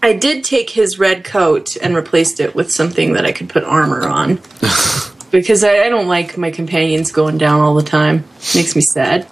I did take his red coat and replaced it with something that I could put armor on. because I, I don't like my companions going down all the time. Makes me sad.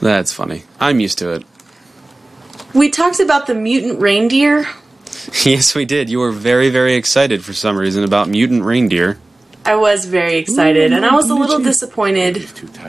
That's funny. I'm used to it. We talked about the mutant reindeer. Yes, we did. You were very, very excited for some reason about mutant reindeer. I was very excited, and I was a little disappointed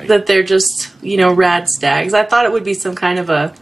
that they're just, you know, rad stags. I thought it would be some kind of a,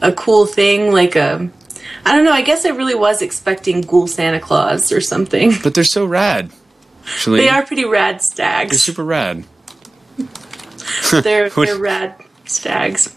a cool thing, like a, I don't know. I guess I really was expecting Ghoul Santa Claus or something. But they're so rad. Actually, They are pretty rad stags. They're super rad. They're What- they're rad stags.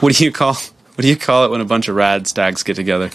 What do you call? What do you call it when a bunch of rad stags get together?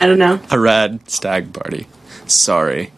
I don't know. A rad stag party. Sorry.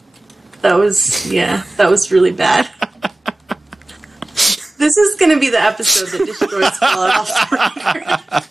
That was yeah. That was really bad. this is going to be the episode that destroys Fallout off the record.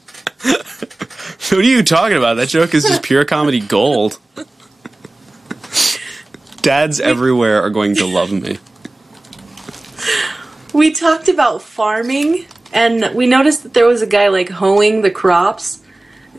What are you talking about? That joke is just pure comedy gold. Dads everywhere are going to love me. We talked about farming, and we noticed that there was a guy like hoeing the crops.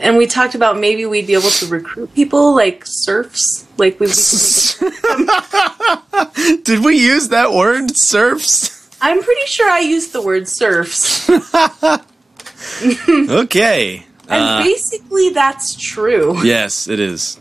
And we talked about maybe we'd be able to recruit people like serfs, like be. Did we use that word, serfs? I'm pretty sure I used the word serfs, Okay. and uh, basically that's true. Yes, it is.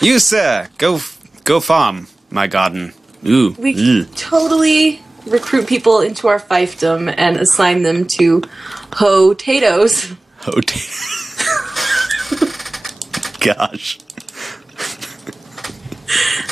You sir, go go farm, my garden. Ooh. We totally recruit people into our fiefdom and assign them to hoe potatoes. Gosh.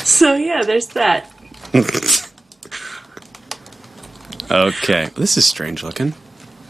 So yeah, there's that. Okay. This is strange looking.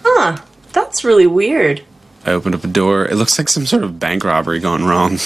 Huh? That's really weird. I opened up a door. It looks like some sort of bank robbery gone wrong.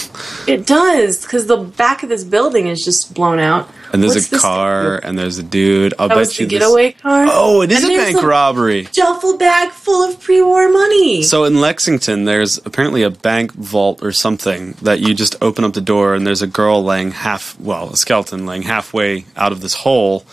It does because the back of this building is just blown out. And there's What's a car, and there's a dude. I'll That bet was you the this- getaway car. Oh, it is And a there's bank robbery. Duffel bag full of pre-war money. So in Lexington, there's apparently a bank vault or something that you just open up the door, and there's a girl laying half, well, a skeleton laying halfway out of this hole.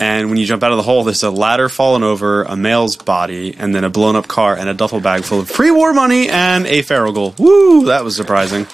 And when you jump out of the hole, there's a ladder fallen over, a male's body, and then a blown up car and a duffel bag full of pre war money and a feral ghoul. Woo! That was surprising.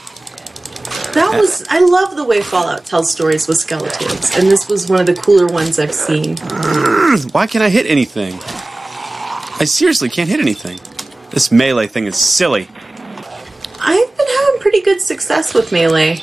That was I love the way Fallout tells stories with skeletons, and this was one of the cooler ones I've seen. Why can't I hit anything? I seriously can't hit anything. This melee thing is silly. I've been having pretty good success with melee.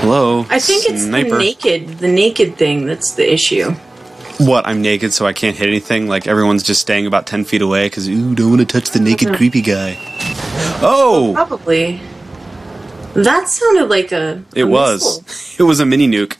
Hello. I think it's sniper. the naked, the naked thing that's the issue. What? I'm naked, so I can't hit anything. Like everyone's just staying about ten feet away because ooh, don't want to touch the naked Mhm. creepy guy. Oh, Probably. That sounded like a. it a was. missile. It was a mini nuke.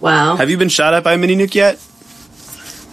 Wow. Have you been shot at by a mini nuke yet?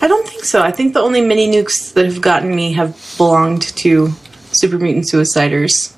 I don't think so. I think the only mini nukes that have gotten me have belonged to super mutant suiciders.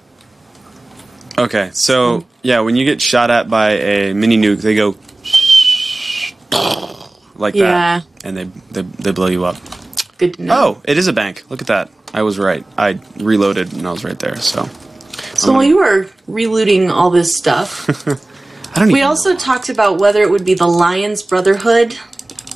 Okay, so yeah, when you get shot at by a mini nuke, they go like Yeah. that, and they, they they blow you up. Good to know. Oh, it is a bank. Look at that. I was right. I reloaded and I was right there. So so while you were relooting all this stuff, I don't we also talked about whether it would be the Lyons Brotherhood.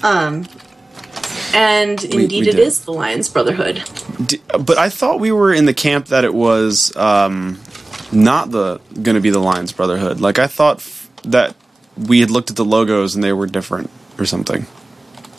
Um, and indeed, we it did. the Lyons Brotherhood. D- but I thought we were in the camp that it was um, not the going to be the Lyons Brotherhood. Like I thought f- that we had looked at the logos and they were different or something.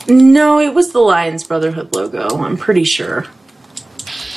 No, it was the Lyons Brotherhood logo. I'm pretty sure.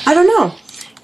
I don't know.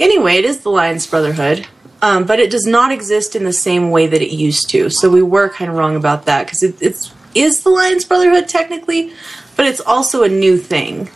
Anyway, it is the Lyons Brotherhood, um, but it does not exist in the same way that it used to. So we were kind of wrong about that because it, it's is the Lyons Brotherhood technically, but it's also a new thing.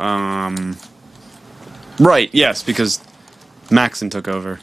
Um, right? Yes, because Maxon took over.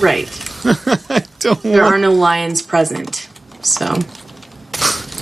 Right. Don't There are no lions present. So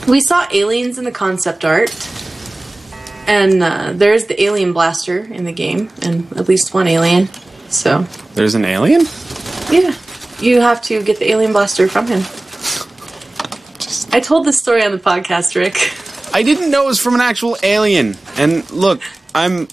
we saw aliens in the concept art. And uh, there's the alien blaster in the game, and at least one alien. So There's an alien. Yeah. You have to get the alien blaster from him. I told this story on the podcast, Rick. I didn't know it was from an actual alien. And look, I'm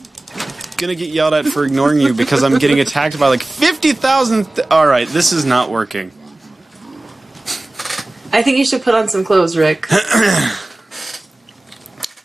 gonna get yelled at for ignoring you because I'm getting attacked by like fifty thousand. Th- All right, this is not working. I think you should put on some clothes, Rick.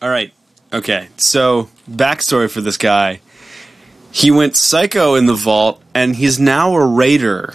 All right. Okay. So, backstory for this guy. He went psycho in the vault, and he's now a raider,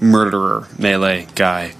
murderer, melee guy.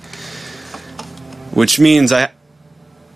Which means I,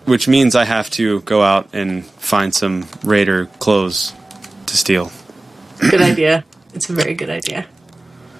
which means I have to go out and find some raider clothes to steal. Good idea. It's a very good idea.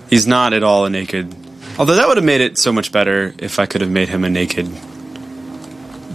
He's not at all a naked. Although that would have made it so much better if I could have made him a naked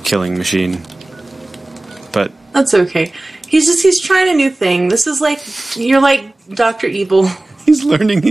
killing machine. But That's okay. He's just he's trying a new thing. This is like you're like Doctor Evil. he's learning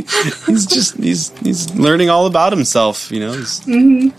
he's just he's he's learning all about himself you know he's mm-hmm.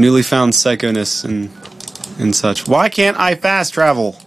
newly found psychoness and and such why can't i fast travel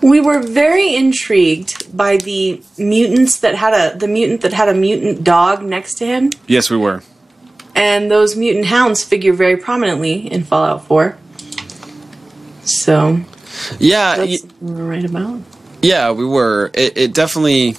We were very intrigued by the mutants that had a the mutant that had a mutant dog next to him, yes we were and those mutant hounds figure very prominently in Fallout 4. So yeah that's we're right about. Yeah we were it, it definitely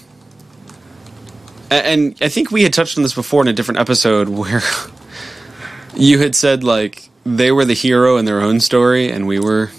and i think we had touched on this before in a different episode where you had said like they were the hero in their own story and we were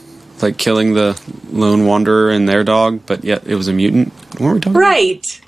like killing the lone wanderer and their dog but yet it was a mutant what were we talking about? Right.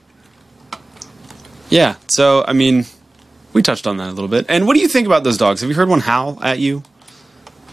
Yeah. So, I mean, we touched on that a little bit. And what do you think about those dogs? Have you heard one howl at you?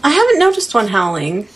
I haven't noticed one howling.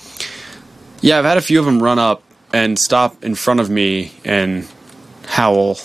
Yeah, I've had a few of them run up and stop in front of me and howl.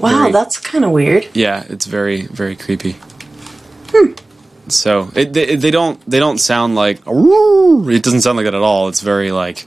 Wow, Very- that's kind of weird. Yeah, it's very, very creepy. Hmm. So it, they, they don't they don't sound like it doesn't sound like that at all. It's very like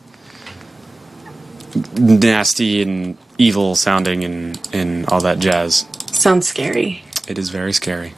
nasty and evil sounding and and all that jazz. Sounds scary. It is very scary.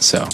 So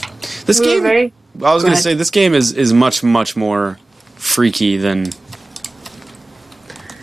this We were game very- I was Go going to say this game is is much much more freaky than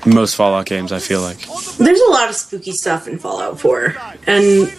most Fallout games. I feel like. There's a lot of spooky stuff in Fallout 4, and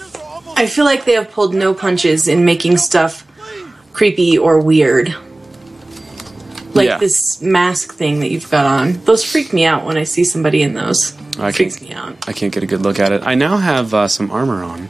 I feel like they have pulled no punches in making stuff creepy or weird. Like Yeah. this mask thing that you've got on. Those freak me out when I see somebody in those. I Freaks me out. I can't get a good look at it. I now have uh, some armor on.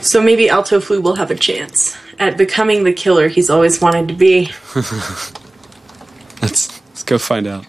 So maybe Alto Flu will have a chance at becoming the killer he's always wanted to be. Let's let's go find out.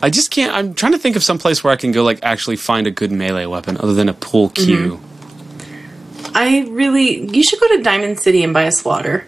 I just can't. I'm trying to think of some place where I can go like actually find a good melee weapon other than a pool cue. I really. You should go to Diamond City and buy a swatter.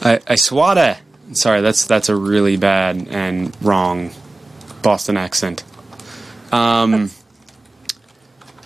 I, I swata. Sorry, that's that's a really bad and wrong Boston accent. Um,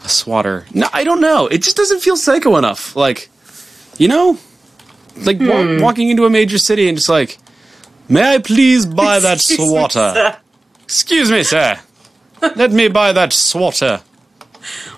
a swatter. No, I don't know. It just doesn't feel psycho enough. Like, you know, like wa- walking into a major city and just like, may I please buy that swatter? Excuse me, sir. Let me buy that swatter.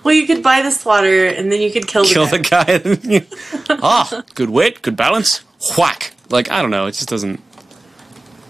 Well, you could buy the swatter and then you could kill the Kill guy. the guy. ah, good weight, good balance. Whack. Like I don't know. It just doesn't.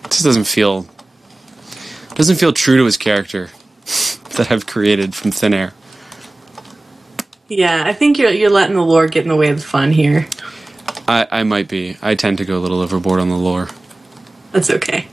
It just doesn't feel. Doesn't feel true to his character that I've created from thin air. Yeah, I think you're you're letting the lore get in the way of the fun here. I, I might be. I tend to go a little overboard on the lore. That's okay.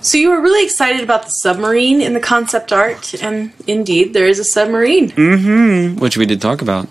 So you were really excited about the submarine in the concept art, and indeed, there is a submarine. Mm-hmm, which we did talk about.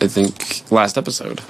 I think last episode.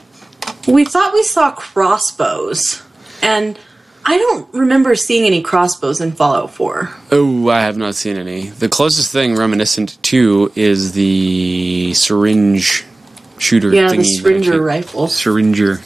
We thought we saw crossbows, and I don't remember seeing any crossbows in Fallout 4. Oh, I have not seen any. The closest thing reminiscent to is the syringe shooter Yeah, thingy. the Syringer rifle. Syringer.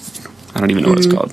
I don't even know what it's mm-hmm. called.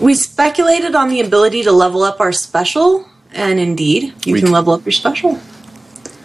We speculated on the ability to level up our special, and indeed, you We can level up your special.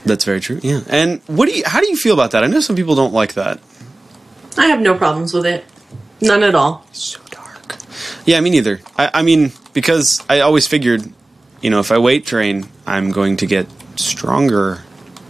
That's very true. Yeah. And what do you? How do you feel about that? I know some people don't like that. I have no problems with it. None at all. So dark. Yeah, me neither. I, I mean, because I always figured, you know, if I weight train, I'm going to get stronger.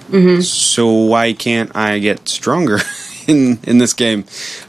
Mm-hmm. So why can't I get stronger in in this game?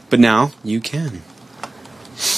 But now you can.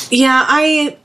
Yeah, I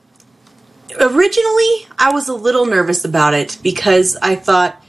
originally I was a little nervous about it because I thought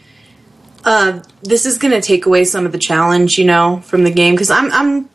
uh, this is going to take away some of the challenge, you know, from the game. Because I'm I'm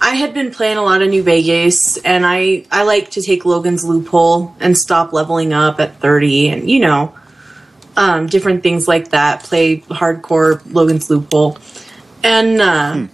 I had been playing a lot of New Vegas, and I I like to take Logan's loophole and stop leveling up at thirty, and you know, um, different things like that. Play hardcore Logan's loophole, and. Uh,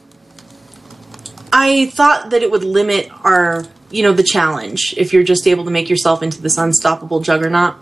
I thought that it would limit our, you know, the challenge if you're just able to make yourself into this unstoppable juggernaut.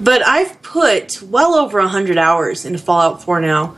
But I've put well over 100 hours into Fallout 4 now,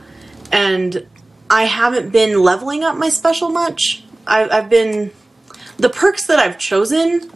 and I haven't been leveling up my special much. I, I've been. The perks that I've chosen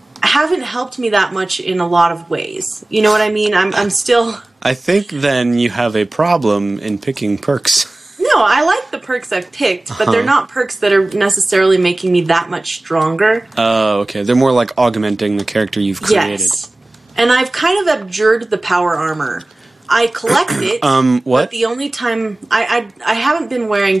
haven't helped me that much in a lot of ways. You know what I mean? I'm, I'm still. I think then you have a problem in picking perks. I like the perks I've picked, but they're not perks that are necessarily making me that much stronger. Oh, okay. They're more like augmenting the character you've created. Yes. And I've kind of abjured the power armor. I collect it. Um, what? But the only time I, I I haven't been wearing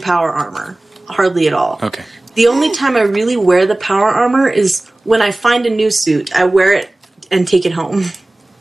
power armor hardly at all. Okay. The only time I really wear the power armor is when I find a new suit. I wear it and take it home.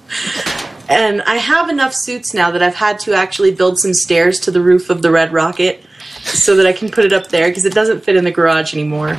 And I have enough suits now that I've had to actually build some stairs to the roof of the Red Rocket so that I can put it up there because it doesn't fit in the garage anymore.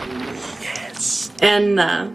Yes. And uh,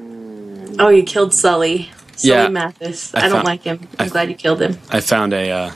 oh, you killed Sully. Sully Yeah. Mathis. I I, don't found- like him. I'm I- glad you killed him. I found a uh,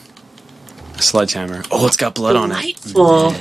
sledgehammer. Oh, it's got blood on it. Delightful.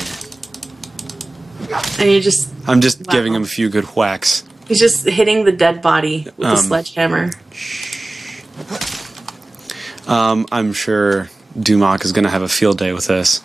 And you just I'm just Wow. giving him a few good whacks. he's just hitting the dead body with a Um, sledgehammer. Um, I'm sure Dumock is going to have a field day with this.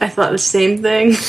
I thought the same thing.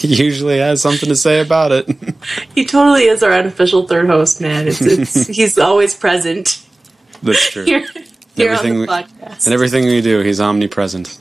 He usually has something to say about it. he totally is our unofficial third host, man. It's, it's he's always present That's true. here, here on Everything the we- podcast. And everything we do, he's omnipresent.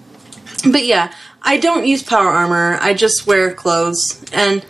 But yeah, I don't use power armor. I just wear clothes, and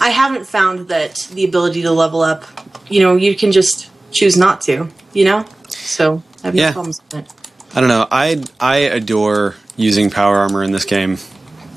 I haven't found that the ability to level up. You know, you can just choose not to. You know, so I have no Yeah. problems with it. I don't know. I I adore using power armor in this game,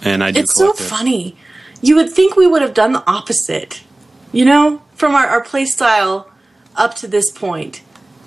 and I do It's so it. funny. You would think we would have done the opposite. You know, from our, our play style up to this point.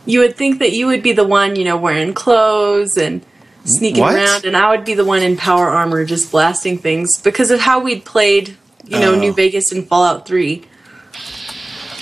You would think that you would be the one, you know, wearing clothes and sneaking What? around, and I would be the one in power armor just blasting things because of how we'd played, you know, Oh. New Vegas and Fallout 3.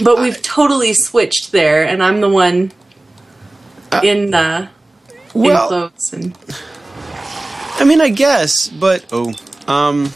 But we've totally switched there, and I'm the one in, uh, in Well, clothes. And I mean, I guess, but oh, um,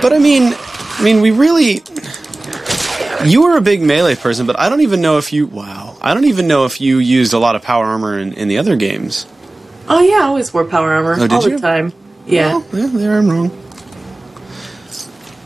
but I mean, I mean, we really. You were a big melee person, but I don't even know if you. Wow, I don't even know if you used a lot of power armor in, in the other games. oh yeah, I always wore power armor Oh, did all you? the time. Yeah. Well, yeah, there I'm wrong.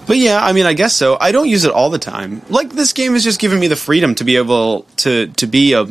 But yeah, I mean, I guess so. I don't use it all the time. Like this game has just given me the freedom to be able to to be a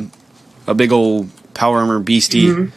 a big old power armor beastie,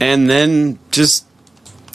and then just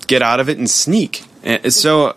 get out of it and sneak. And so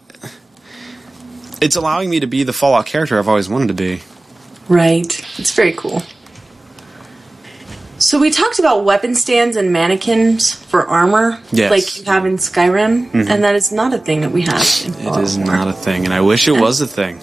it's allowing me to be the Fallout character I've always wanted to be. Right. It's very cool. So we talked about weapon stands and mannequins for armor, Yes. like you have in Skyrim, Mhm. and that is not a thing that we have. In It is 4. not a thing, and I wish it was a thing.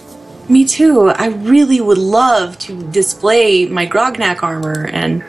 Me too. I really would love to display my Grognak armor and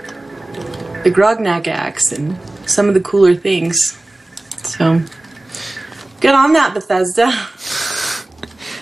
the Grognak axe and some of the cooler things. So, get on that, Bethesda.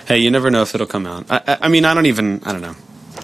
Hey, you never know if it'll come out. I, I, I mean, I don't even. I don't know.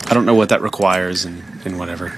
I don't know what that requires and, and whatever.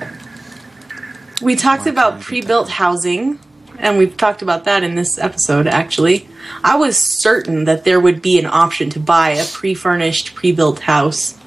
We talked about pre-built housing, and we've talked about that in this episode. Actually, I was certain that there would be an option to buy a pre-furnished, pre-built house,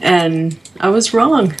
and I was wrong.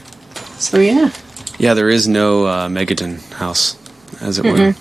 So yeah, Yeah, there is no uh, Megaton house, as it were. Mm-mm.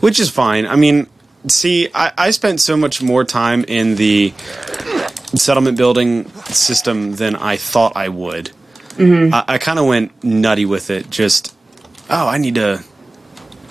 Which is fine. I mean, see, I, I spent so much more time in the settlement building system than I thought I would. Mhm. I, I kind of went nutty with it. Just, oh, I need to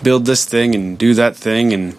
build this thing and do that thing, and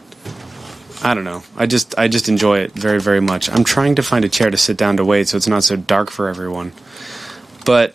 I don't know. I just, I just enjoy it very, very much. I'm trying to find a chair to sit down to wait, so it's not so dark for everyone. But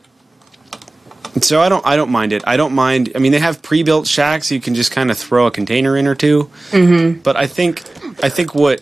so I don't, I don't mind it. I don't mind. I mean, they have pre-built shacks. You can just kind of throw a container in or 2 Mm-hmm. but I think I think what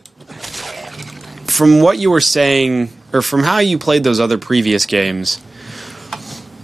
from what you were saying or from how you played those other previous games,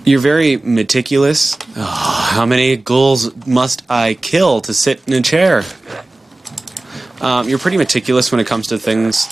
you're very meticulous. Oh, how many ghouls must I kill to sit in a chair? Um, you're pretty meticulous when it comes to things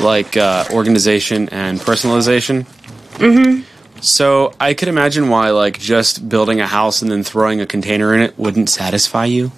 like uh, organization and personalization. Mm-hmm. So I could imagine why like just building a house and then throwing a container in it wouldn't satisfy you.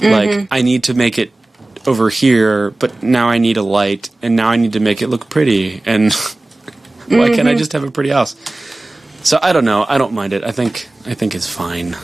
Like Mhm. I need to make it over here, but now I need a light and now I need to make it look pretty and why can't I Mhm. just have a pretty house? So I don't know. I don't mind it. I think I think it's fine.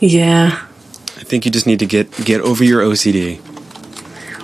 Yeah. I think you just need to get get over your OCD.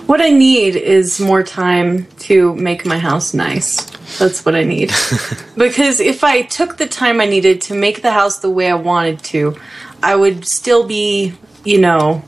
What I need is more time to make my house nice. That's what I need. because if I took the time I needed to make the house the way I wanted to, I would still be, you know,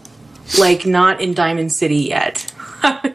like not in Diamond City yet. I,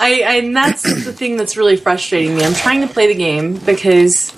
I and that's the thing that's really frustrating me. I'm trying to play the game because,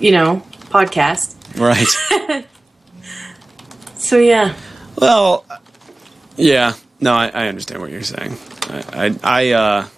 you know, podcast. right. So yeah. Well, yeah. No, I, I understand what you're saying. I, I, I, uh,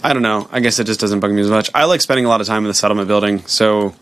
I don't know. I guess it just doesn't bug me as much. I like spending a lot of time in the settlement building, so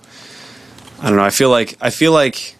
I don't know. I feel like I feel like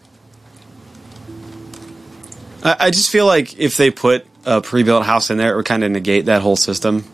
I, I just feel like if they put a pre-built house in there, it would kind of negate that whole system.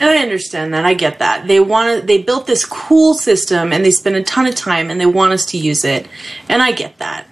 I understand that. I get that. They want to, they built this cool system and they spent a ton of time and they want us to use it. And I get that.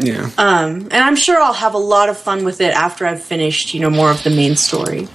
Yeah. Um, and I'm sure I'll have a lot of fun with it after I've finished, you know, more of the main story.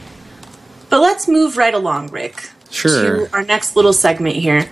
But let's move right along, Rick. Sure. To our next little segment here.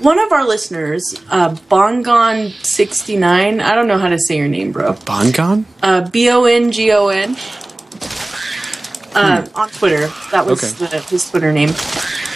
One of our listeners, uh, Bongon69, I don't know how to say your name, bro. Bongon? Uh, B O N G O N. Uh, On Twitter. That was Okay. the, his Twitter name.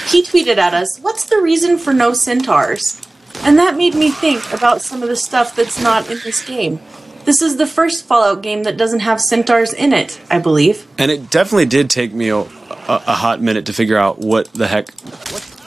He tweeted at us, What's the reason for no centaurs? And that made me think about some of the stuff that's not in this game. This is the first Fallout game that doesn't have centaurs in it, I believe. And it definitely did take me a, a, a hot minute to figure out what the heck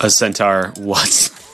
a centaur was.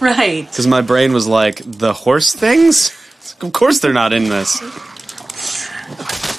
Right. Because my brain was like, the horse things? Of course they're not in this.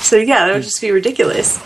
So yeah, that would just be ridiculous.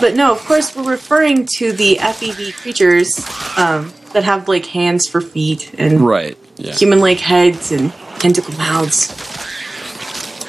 But no, of course we're referring to the FEV creatures um, that have like hands for feet and Right. Yeah. human-like heads and tentacle mouths.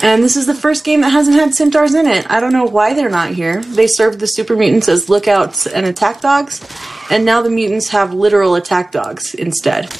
And this is the first game that hasn't had centaurs in it. I don't know why they're not here. They served the super mutants as lookouts and attack dogs, and now the mutants have literal attack dogs instead.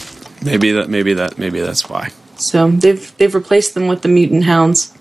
Maybe that. Maybe that. Maybe that's why. So they've they've replaced them with the mutant hounds.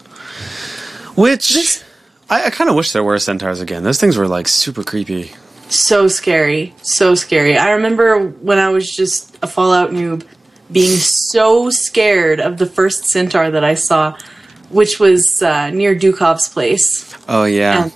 Which I, I kind of wish there were centaurs again. Those things were like super creepy. So scary, so scary. I remember when I was just a Fallout noob being so scared of the first centaur that I saw, which was uh, near Dukov's place. Oh yeah. And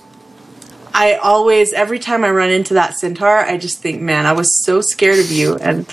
I always, every time I run into that centaur, I just think, man, I was so scared of you, and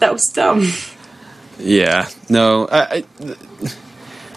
that was dumb. Yeah. No. I. I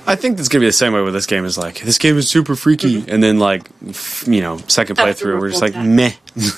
I think it's gonna be the same way with this game. Is like this game is super freaky, and then like f- you know second Mm-hmm. Playthrough, we're just like full meh.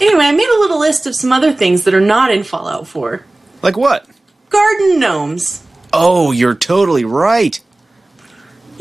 Anyway, I made a little list of some other things that are not in Fallout 4. Like what? Garden gnomes. Oh, you're totally right.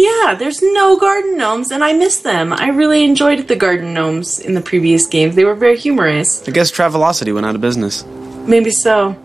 Yeah, there's no garden gnomes, and I miss them. I really enjoyed the garden gnomes in the previous games. They were very humorous. I guess Travelocity went out of business. Maybe so.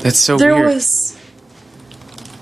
That's so There weird. was.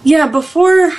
Yeah, before.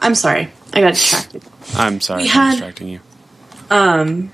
I'm sorry, I got distracted. I'm sorry we for had- distracting you. Um,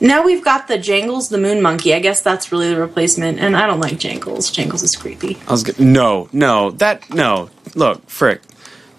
now we've got the Jangles the Moon Monkey. I guess that's really the replacement, and I don't like Jangles. Jangles is creepy. I was g- no, no, that no. Look, frick.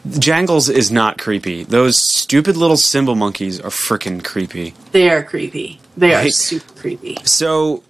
Jangles is not creepy. Those stupid little cymbal monkeys are freaking creepy. They are creepy. They are super creepy. So,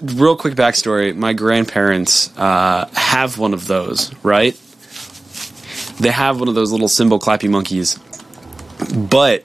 real quick backstory: my grandparents uh, have one of those, right? They have one of those little cymbal clappy monkeys, but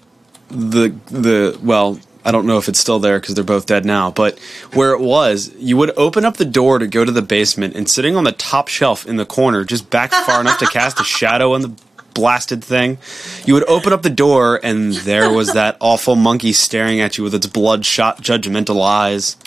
the the well, I don't know if it's still there because they're both dead now. But where it was, you would open up the door to go to the basement, and sitting on the top shelf in the corner, just back far enough to cast a shadow on the blasted thing, you would open up the door, and there was that awful monkey staring at you with its bloodshot, judgmental eyes.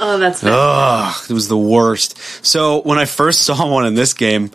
Oh, that's. Ugh, it was the worst. So when I first saw one in this game,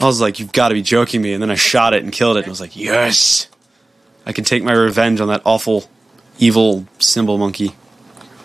I was like, "You've got to be joking me!" And then I shot it and killed it, and I was like, "Yes, I can take my revenge on that awful, evil cymbal monkey."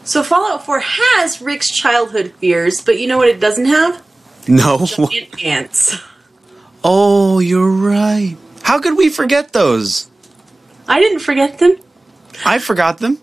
So Fallout 4 has Rick's childhood fears, but you know what it doesn't have? No. Giant ants. Oh, you're right. How could we forget those? I didn't forget them. I forgot them.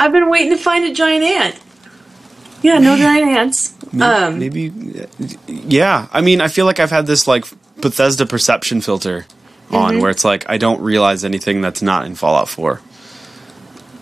I've been waiting to find a giant ant. Yeah, no giant ants. Um, Maybe, yeah. I mean, I feel like I've had this like Bethesda perception filter on, where it's like I don't realize anything that's not in Fallout 4.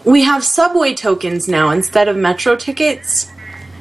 we have subway tokens now instead of metro tickets.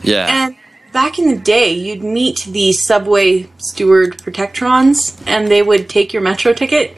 Yeah. And back in the day, you'd meet the subway steward protectrons, and they would take your metro ticket.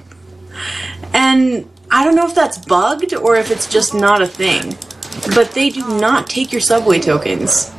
And I don't know if that's bugged or if it's just not a thing, but they do not take your subway tokens.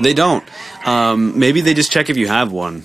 They don't. Um, maybe they just check if you have one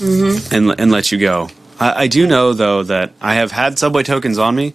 and and let you go. I, I do know though that I have had subway tokens on me,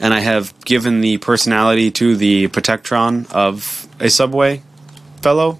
and I have given the personality to the protectron of a subway fellow,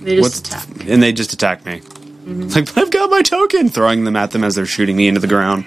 They just and they just attack me. Mm-hmm. Like, but I've got my token, throwing them at them as they're shooting me into the ground.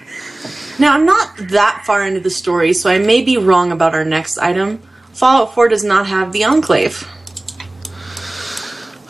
Now, I'm not that far into the story, so I may be wrong about our next item. Fallout 4 does not have the Enclave.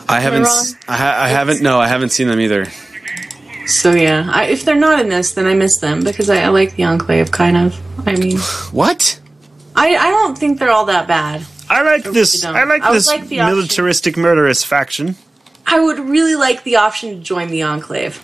I haven't. s- I, ha- I haven't. No, I haven't seen them either. So, yeah, I, if they're not in this, then I miss them because I, I like the Enclave, kind of. I mean, What? I, I don't think they're all that bad. I like this. I like I this like the option. militaristic murderous faction. I would really like the option to join the Enclave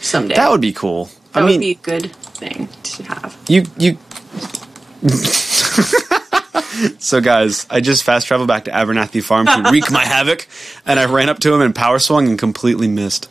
someday. That would be cool. That I would mean, be a good thing to have. You you. so guys, I just fast traveled back to Abernathy Farm to wreak my havoc, and I ran up to him and power swung and completely missed.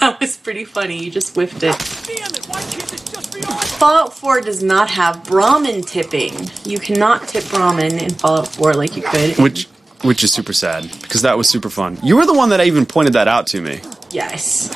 That was pretty funny. You just whiffed it. It, why can't this just be on? Fallout 4 does not have Brahmin tipping. You cannot tip Brahmin in Fallout 4 like you could. Which which is super sad because that was super fun. You were the one that even pointed that out to me. Yes.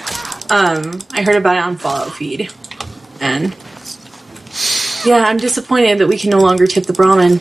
Um, I heard about it on Fallout Feed. And yeah, I'm disappointed that we can no longer tip the Brahmin.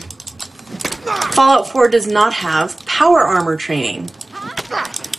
Fallout 4 does not have power armor training.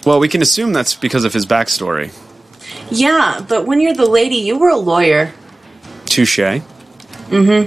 Well, we can assume that's because of his backstory. Yeah, but when you're the lady, you were a lawyer. Touche. Mm-hmm.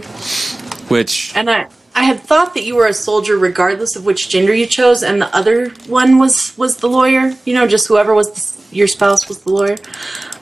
Which And I I had thought that you were a soldier regardless of which gender you chose and the other one was was the lawyer, you know, just whoever was the, your spouse was the lawyer.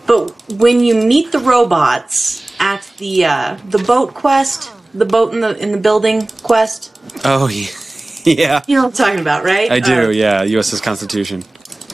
But when you meet the robots at the uh, the boat quest, the boat in the in the building quest, oh yeah, yeah. you know what I'm talking about, right? I do. Uh, yeah, USS Constitution.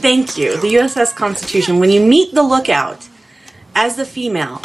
Thank you. The USS Constitution. When you meet the lookout as the female,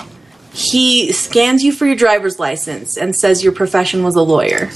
he scans you for your driver's license and says your profession was a lawyer.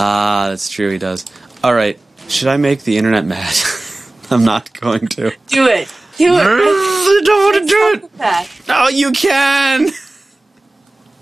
Ah, that's true. He does. All right. Should I make the internet mad? I'm not going to. Do it. Do it. I don't want to do it. That. Oh, you can.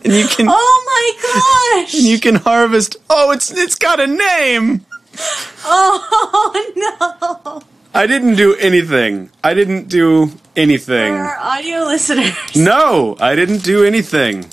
And you can. Oh my gosh! And you can harvest. Oh, it's it's got a name. oh no! I didn't do anything. I didn't do For anything. our audio listeners, No, I didn't do anything.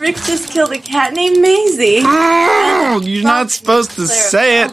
Rick just killed a cat named Maisie. Oh, you're not supposed to say it.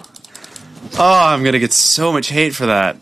Oh, I'm gonna get so much hate for that.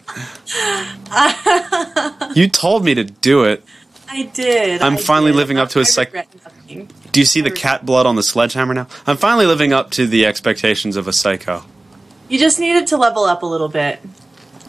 you told me to do it. I did. I'm I finally did. living up to a I psych- Do you see the cat blood on the sledgehammer now? I'm finally living up to the expectations of a psycho. You just needed to level up a little bit,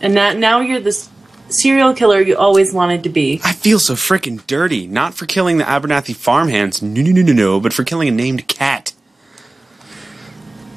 and now now you're the s- serial killer you always wanted to be. I feel so freaking dirty. Not for killing the Abernathy farmhands, no, no, no, no, no, but for killing a named cat.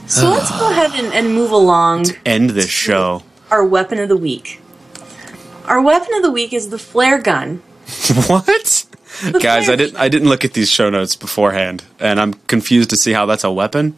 So let's go ahead and, and move along. End this show. Our weapon of the week. Our weapon of the week is the flare gun. what? Guys, I didn't. I didn't look at these show notes beforehand, and I'm confused to see how that's a weapon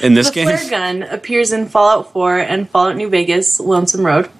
in this the game. flare gun appears in Fallout 4 and Fallout New Vegas Lonesome Road.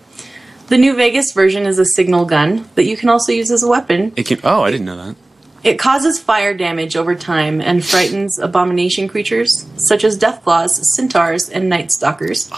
The New Vegas version is a signal gun that you can also use as a weapon. It can. Oh, I didn't know that. It causes fire damage over time and frightens abomination creatures such as deathclaws, centaurs, and night stalkers.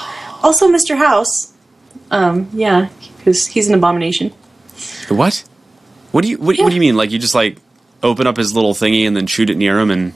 Also, Mr. House. Um, yeah, because he's an abomination. What? What do you? What, what do you mean? Like you just like open up his little thingy and then shoot it near him, and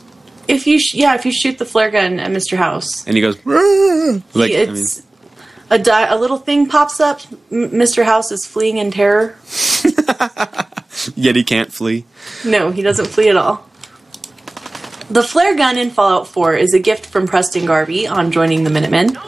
If you, sh- yeah, if you shoot the flare gun at Mr. House, and he goes. Like I mean, it's a di- a little thing pops up. M- Mr. House is fleeing in terror. yet he can't flee. No, he doesn't flee at all. The flare gun in Fallout 4 is a gift from Preston Garvey on joining the Minutemen.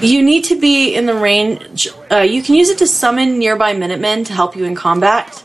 You need to be in the range. Uh, you can use it to summon nearby Minutemen to help you in combat,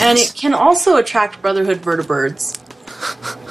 and it can also attract Brotherhood vertibirds.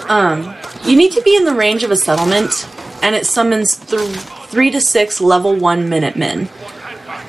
Um, you need to be in the range of a settlement, and it summons th- three to six level one Minutemen.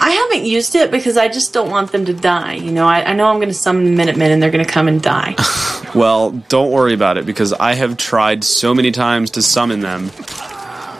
I haven't used it because I just don't want them to die. You know, I, I know I'm going to summon the Minutemen and they're going to come and die. Well, don't worry about it because I have tried so many times to summon them.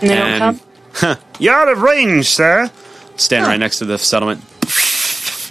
And they don't come. You're out of range, sir. Stand right next to the settlement.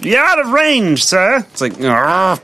You're out of range, sir. It's like, "Argh."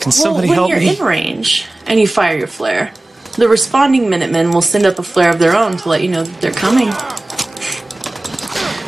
Can somebody well, when help you're me? in range and you fire your flare, the responding Minutemen will send up a flare of their own to let you know that they're coming.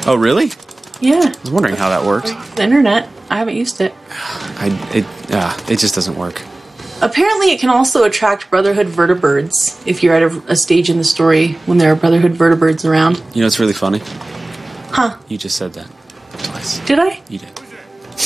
Oh, really? Yeah, I was wondering how that works. the internet. I haven't used it. I it uh, it just doesn't work. Apparently, it can also attract Brotherhood vertibirds if you're at a, a stage in the story when there are Brotherhood vertibirds around. You know, it's really funny. Huh? You just said that twice. Did I? You did.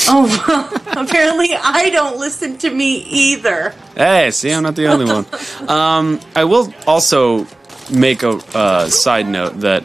Oh, well, apparently I don't listen to me either. Hey, see, I'm not the only one. Um, I will also make a uh, side note that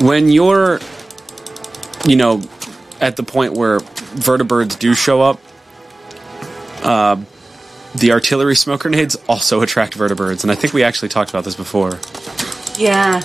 when you're, you know, at the point where vertibirds do show up, uh, the artillery smoke grenades also attract vertibirds, and I think we actually talked about this before. Yeah.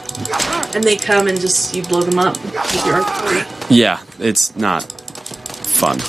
And they come and just, you blow them up with your artillery. Yeah, it's not fun.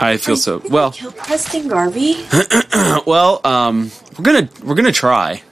I feel so well. Kill Preston Garvey? Well, um, we're gonna we're gonna try.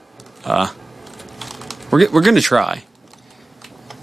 Uh, we're we're gonna try.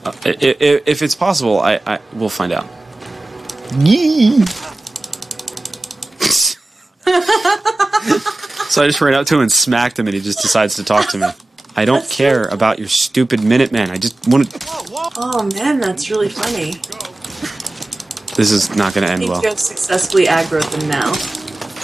Uh, i- i- if it's possible, I, I we'll find out. So I just ran up to him and smacked him, and he just decides to talk to me. I don't care about your stupid Minutemen. I just want to. Oh man, that's really funny. This is not going to end well. have successfully aggroed them now.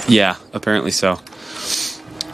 Yeah, apparently so.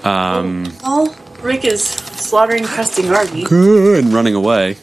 Um, Well, Rick is slaughtering Preston Garvey. good. And running away.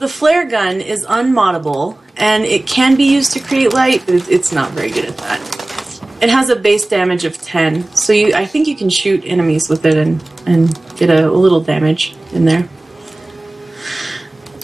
The flare gun is unmoddable, and it can be used to create light, but it's not very good at that. It has a base damage of 10, so you I think you can shoot enemies with it and, and get a, a little damage in there.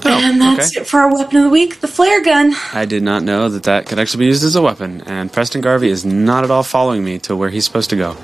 And that's Oh, okay. it for our weapon of the week, the flare gun. I did not know that that could actually be used as a weapon, and Preston Garvey is not at all following me to where he's supposed to go.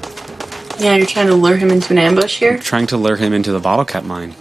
Yeah, you're trying to lure him into an ambush here? Trying to lure him into the bottle cap mine,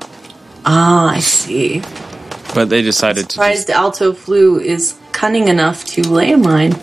Ah, I see. but they decided to. Surprised Alto Flu is cunning enough to lay a mine.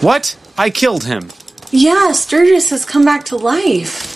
What? I killed him. Yeah, Sturgis has come back to life.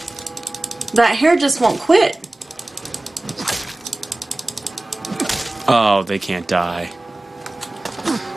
That hair just won't quit. Oh, they can't die.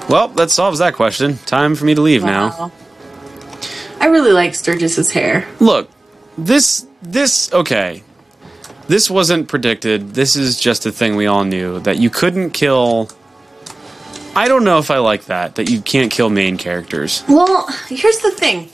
Well, that solves that question. Time for me to leave now. I really like Sturgis's hair. Look, this this okay. This wasn't predicted. This is just a thing we all knew that you couldn't kill. I don't know if I like that that you can't kill main characters. Well, here's the thing.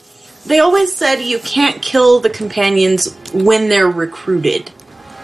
they always said you can't kill the companions when they're recruited.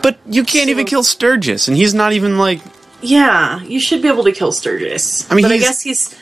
But you can't even kill Sturgis, and he's not even like. Yeah, you should be able to kill Sturgis. I mean, but I guess he's.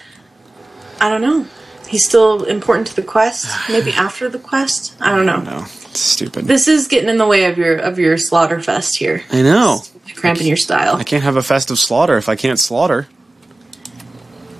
I don't know. He's still important to the quest. Maybe after the quest. I don't know. No, it's stupid. This is getting in the way of your of your slaughter fest here. I know. Cramping your style. I can't have a festive slaughter if I can't slaughter.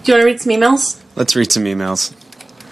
Do you want to read some emails? Let's read some emails.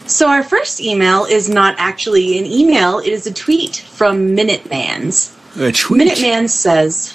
So our first email is not actually an email; it is a tweet from Minuteman's. A tweet. Minuteman says,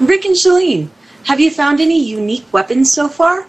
"Rick and Shalene, have you found any unique weapons so far?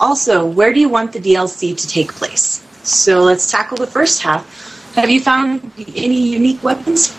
Also, where do you want the DLC to take place?" So let's tackle the first half. Have you found any unique weapons?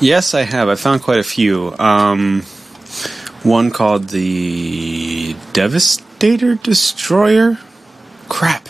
Yes, I have. I found quite a few. Um, one called the Devastator Destroyer. Crap.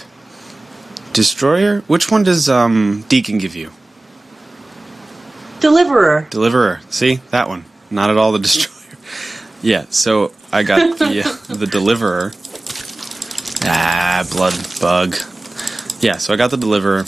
Destroyer? Which one does um, Deacon give you? Deliverer. Deliverer. See that one? Not at all the destroyer. Yeah. So I got the the deliverer. Ah, blood bug. Yeah. So I got the deliverer,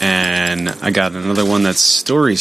and I got another one that's story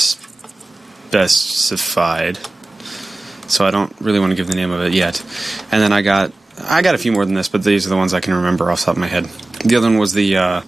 specified. So I don't really want to give the name of it yet. And then I got I got a few more than this, but these are the ones I can remember off the top of my head. The other one was the uh,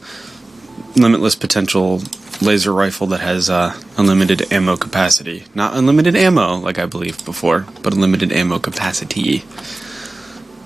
limitless potential laser rifle that has uh, unlimited ammo capacity. Not unlimited ammo, like I believed before, but unlimited ammo capacity.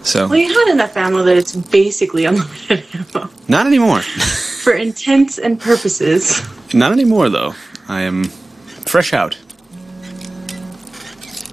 So, Well, you had enough ammo that it's basically unlimited ammo not anymore. for intents and purposes. not anymore, though. I am fresh out.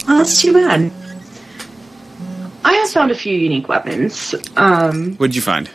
Well, that's too bad. I have found a few unique weapons. Um, What'd you find?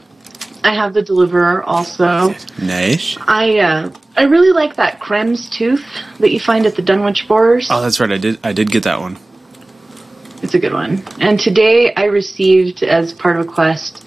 I have the Deliverer also. Nice. I uh, I really like that Krem's tooth that you find at the Dunwich Borders. Oh, that's right. I did. I did get that one. It's a good one. And today I received, as part of a quest,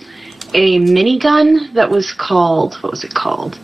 a minigun that was called what was it called?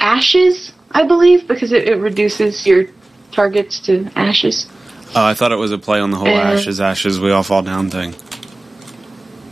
Ashes, I believe, because it, it reduces your targets to ashes. Oh, I thought it was a play on the whole Uh, ashes, ashes, we all fall down thing.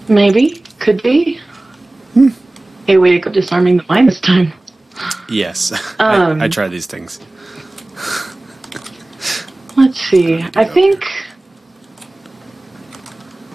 Maybe, could be. Hey, way to go disarming the mind this time. Yes. Um, I, I try these things. Let's see. I think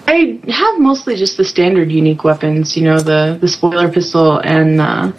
I have mostly just the standard unique weapons. You know, the the spoiler pistol and uh,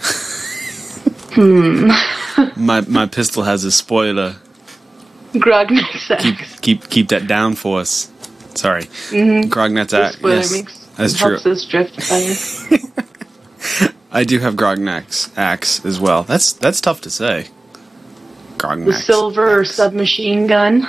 hmm, My my pistol has a spoiler. Grognak's axe. Keep keep that down for us. Sorry. Mhm. Grognak's axe. Yes, that's true. helps us drift better. I do have Grognak's axe as well. That's that's tough to say. the Grognak's. silver submachine gun.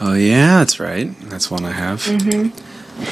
Oh yeah, that's right. That's one I have. hmm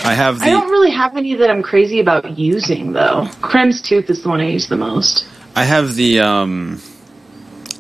I have the. I don't really have any that I'm crazy about using though. Krem's tooth is the one I use the most. I have the um.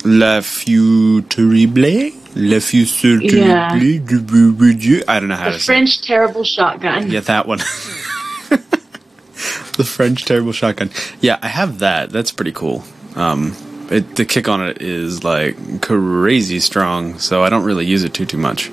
La Futurable? La Futurable? Yeah. I don't know how The to say The French terrible shotgun. Yeah, that one. the French terrible shotgun. Yeah, I have that. That's pretty cool. Um, it, the kick on it is like crazy strong, so I don't really use it too too much.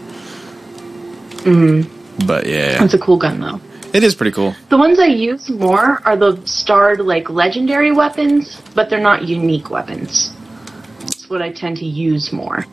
Mm, But yeah, it's a cool gun though. it is pretty cool. The ones I use more are the starred like legendary weapons, but they're not unique weapons. That's what I tend to use more.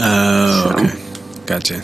Oh, okay, gotcha.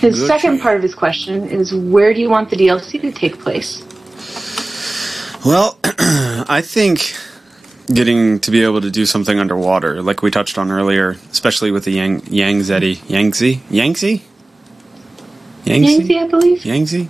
His Good second part of his question is where do you want the DLC to take place? Well, I think getting to be able to do something underwater, like we touched on earlier, especially with the Yang Yang Zeti Yangtze Yangtze Yangtze, I believe. Yangtze,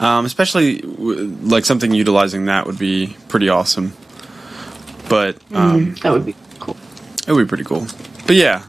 um, especially w- like something utilizing that would be pretty awesome. But um, Mm, that would be cool. it would be pretty cool. But yeah.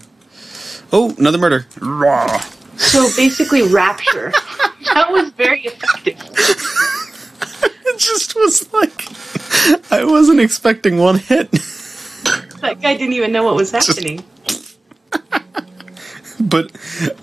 Oh, another murder. Raw. So basically, Rapture. that was very effective. it just was like I wasn't expecting one hit. That guy didn't even know what was happening. but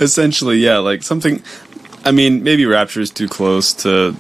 essentially, yeah, like something. I mean, maybe Rapture is too close to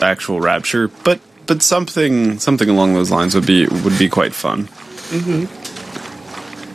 actual Rapture, but but something something along those lines would be would be quite fun. hmm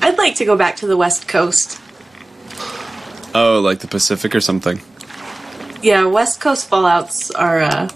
I'd like to go back to the West Coast. Oh, like the Pacific or something. Yeah, West Coast Fallout's are uh,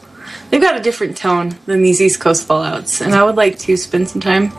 they've got a different tone than these East Coast Fallout's, and I would like to spend some time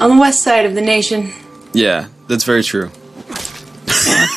on the west side of the nation. Yeah, that's very true.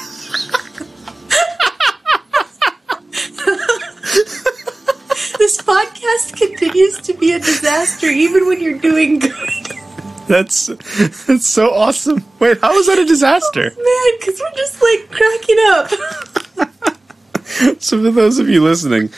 This podcast continues to be a disaster even when you're doing good. That's that's so awesome. Wait, how is that a disaster? Oh, man, because we're just like cracking up. So for those of you listening,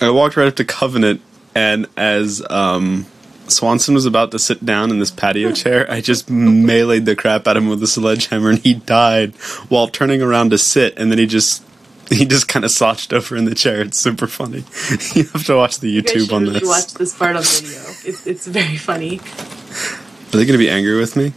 I walked right up to Covenant, and as um, Swanson was about to sit down in this patio chair, I just meleeed the crap out of him with a sledgehammer, and he died while turning around to sit, and then he just he just kind of slouched over in the chair. It's super funny. You have to watch the You YouTube should on really this. watch this part on video. It's, it's very funny. Are they going to be angry with me?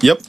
Yep.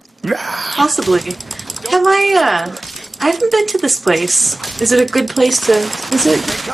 Possibly. Have I, uh, I haven't been to this place. Is it a good place to visit?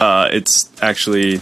Uh, it's actually.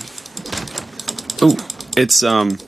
Oh, it's um.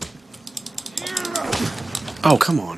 Oh come on.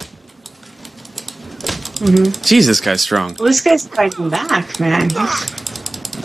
Jeez, this guy's strong. Well, this guy's fighting back, man.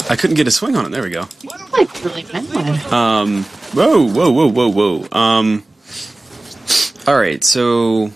I couldn't get a swing on it. There we go. like really mad. Um. Whoa, whoa, whoa, whoa, whoa. Um. All right. So,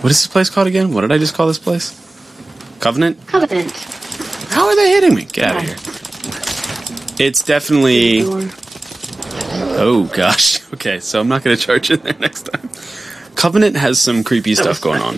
what is this place called again? What did I just call this place? Covenant. Covenant. How are they hitting me? Get out of here. It's definitely. Oh gosh. Okay, so I'm not going to charge in there next time. Covenant has some creepy stuff going on.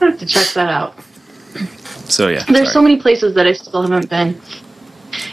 I have to check that out. So yeah. There's so many places that I still haven't been.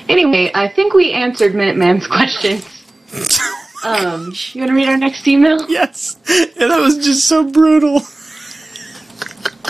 Anyway, I think we answered Minuteman's questions. Um, you want to read our next email? Yes, and that was just so brutal.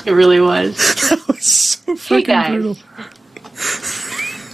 It really was. That was so Hey fucking guys, brutal.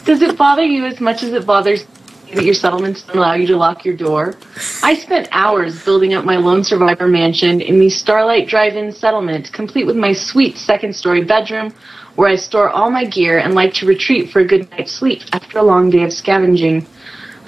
does it bother you as much as it bothers me that your settlements don't allow you to lock your door? I spent hours building up my lone survivor mansion in the Starlight Drive-In settlement, complete with my sweet second-story bedroom, where I store all my gear and like to retreat for a good night's sleep after a long day of scavenging.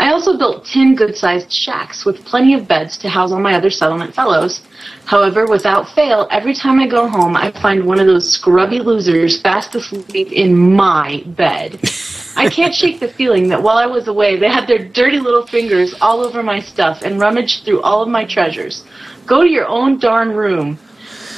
I also built 10 good sized shacks with plenty of beds to house all my other settlement fellows. However, without fail, every time I go home, I find one of those scrubby losers fast asleep in my bed. I can't shake the feeling that while I was away, they had their dirty little fingers all over my stuff and rummaged through all of my treasures. Go to your own darn room.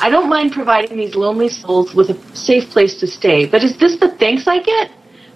I don't mind providing these lonely souls with a safe place to stay, but is this the thanks I get?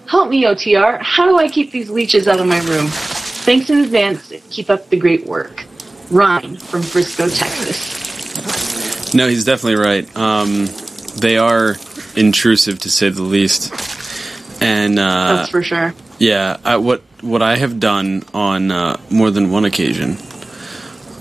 Help me, OTR. How do I keep these leeches out of my room? Thanks in advance. Keep up the great work. Ryan from Frisco, Texas. No, he's definitely right. Um, they are intrusive to say the least. And uh, That's for sure. Yeah, I, what what I have done on uh, more than one occasion,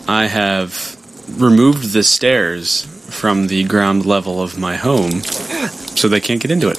I have removed the stairs from the ground level of my home, so they can't get into it.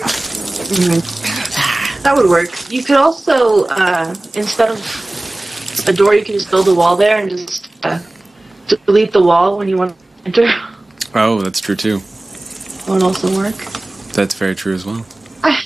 That would work. You could also, uh, instead of a door, you could just build a wall there and just uh, delete the wall when you want to enter. Oh, that's true too. That would also work. That's very true as well. I,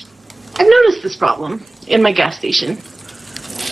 I've noticed this problem in my gas station.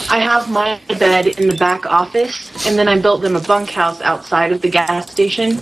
I have my bed in the back office, and then I built them a bunkhouse outside of the gas station.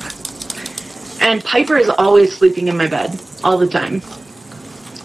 And Piper is always sleeping in my bed all the time.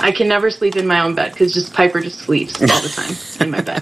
I can never sleep in my own bed because just Piper just sleeps all the time in my bed.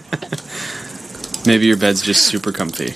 Maybe your bed's just super comfy.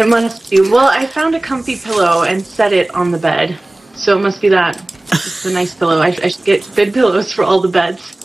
It must be. Well, I found a comfy pillow and set it on the bed, so it must be that. It's a nice pillow. I, I should get good pillows for all the beds.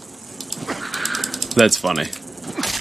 That's funny.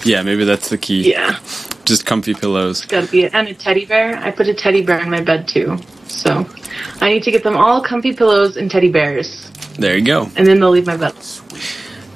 Yeah, maybe that's the key. Yeah. Just comfy pillows. Gotta be it. and a teddy bear. I put a teddy bear in my bed too. So I need to get them all comfy pillows and teddy bears. There you go. And then they'll leave my bed.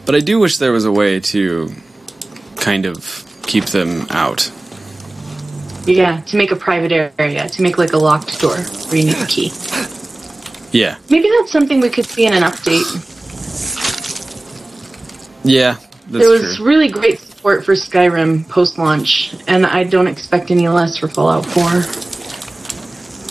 But I do wish there was a way to kind of keep them out. Yeah, to make a private area, to make like a locked door where you need a key. Yeah. Maybe that's something we could see in an update. Yeah, there was true. really great support for Skyrim post launch, and I don't expect any less for Fallout 4.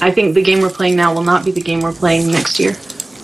I think the game we're playing now will not be the game we're playing next year.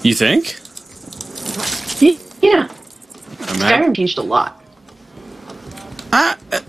You think? Yeah, I'm at- Skyrim changed a lot. I, uh,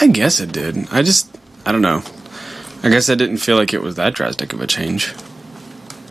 I guess it did. I just, I don't know. I guess I didn't feel like it was that drastic of a change.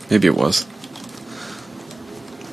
Maybe it was.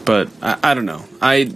But I, I don't know. I,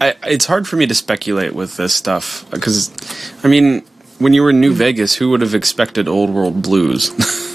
I, it's hard for me to speculate with this stuff because, I mean, when you were in New hmm. Vegas, who would have expected old world blues?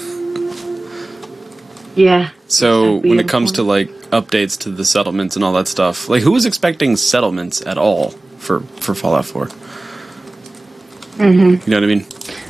Yeah. So when it comes to like updates to the settlements and all that stuff, like who was expecting settlements at all for for Fallout 4? Mm-hmm. You know what I mean?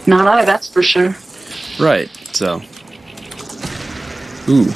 Not I, that's for sure. Right. So. Ooh.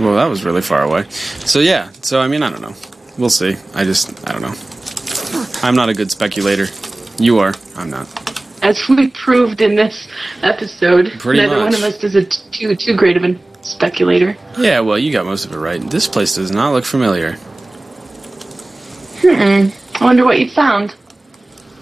Well, that was really far away. So yeah. So I mean, I don't know. We'll see. I just I don't know. I'm not a good speculator. You are. I'm not. As we proved in this episode, Pretty neither one of us is a t- too too great of a speculator. Yeah. Well, you got most of it right. This place does not look familiar. Hmm. I wonder what you found.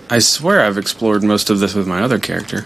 I swear I've explored most of this with my other character.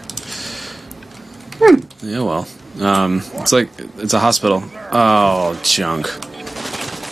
Hmm. Yeah, well. Um, it's like, it's a hospital. Oh, junk.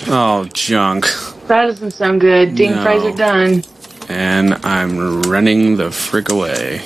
Oh, junk. That doesn't sound good. Ding No. fries are done. And I'm running the frick away.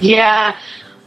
Yeah.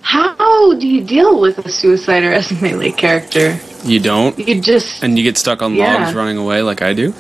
How do you deal with a suicider as a melee character? You don't? You just And you get stuck on Yeah. logs running away like I do?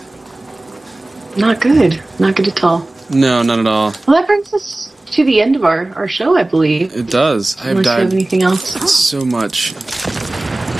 not good. Not good at all. No, not at all. Well, that brings us to the end of our, our show, I believe. It does. I've Unless you have died anything else. so much.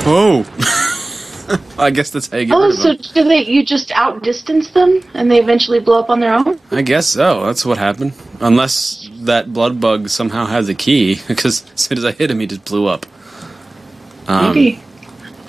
Oh! I guess that's how you get Oh, rid of so them. do they? You just outdistance them, and they eventually blow up on their own? I guess so. That's what happened. Unless that blood bug somehow has a key, because as soon as I hit him, he just blew up. Um, Maybe.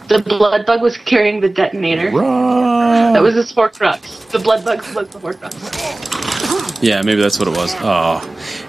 The blood bug was carrying the detonator. That was his Horcrux. The blood bug was the Horcrux. Yeah, maybe that's what it was. Oh,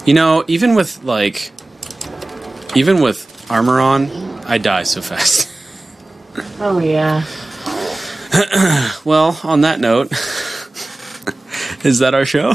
you know, even with like, even with armor on, I die so fast. Oh yeah. well, on that note, is that our show?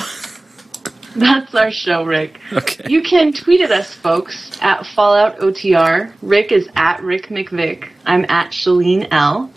That's our show, Rick. Okay. You can tweet at us, folks, at Fallout OTR. Rick is at Rick McVick. I'm at Shalene L.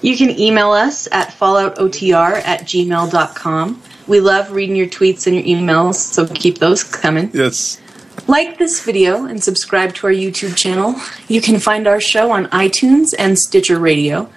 You can email us at falloutotr at gmail.com. We love reading your tweets and your emails, so keep those coming. Yes. Like this video and subscribe to our YouTube channel. You can find our show on iTunes and Stitcher Radio.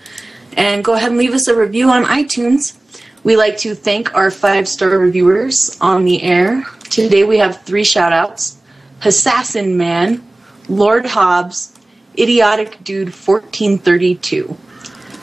And go ahead and leave us a review on iTunes. We like to thank our five star reviewers on the air. Today we have three shout outs Assassin Man, Lord Hobbs, Idiotic Dude 1432.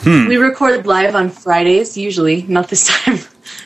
Hmm. We record live on Fridays, usually, not this time.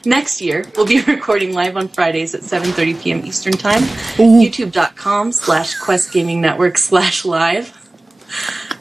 Next year, we'll be recording live on Fridays at 7.30 p.m. Eastern Time. YouTube.com slash Quest Gaming Network slash live.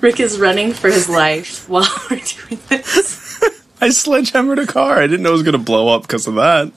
Rick is running for his life while we're doing this. I sledgehammered a car. I didn't know it was going to blow up because of that.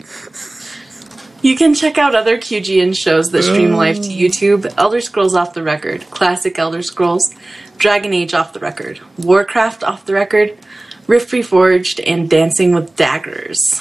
You can check out other QGN shows that stream live to oh. YouTube Elder Scrolls Off the Record, Classic Elder Scrolls, Dragon Age Off the Record, Warcraft Off the Record, Rift Reforged, and Dancing with Daggers.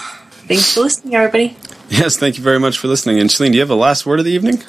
Thanks for listening, everybody. Yes, thank you very much for listening. And Shalene, do you have a last word of the evening?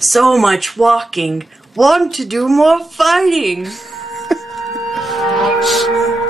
So much walking. Want to do more fighting.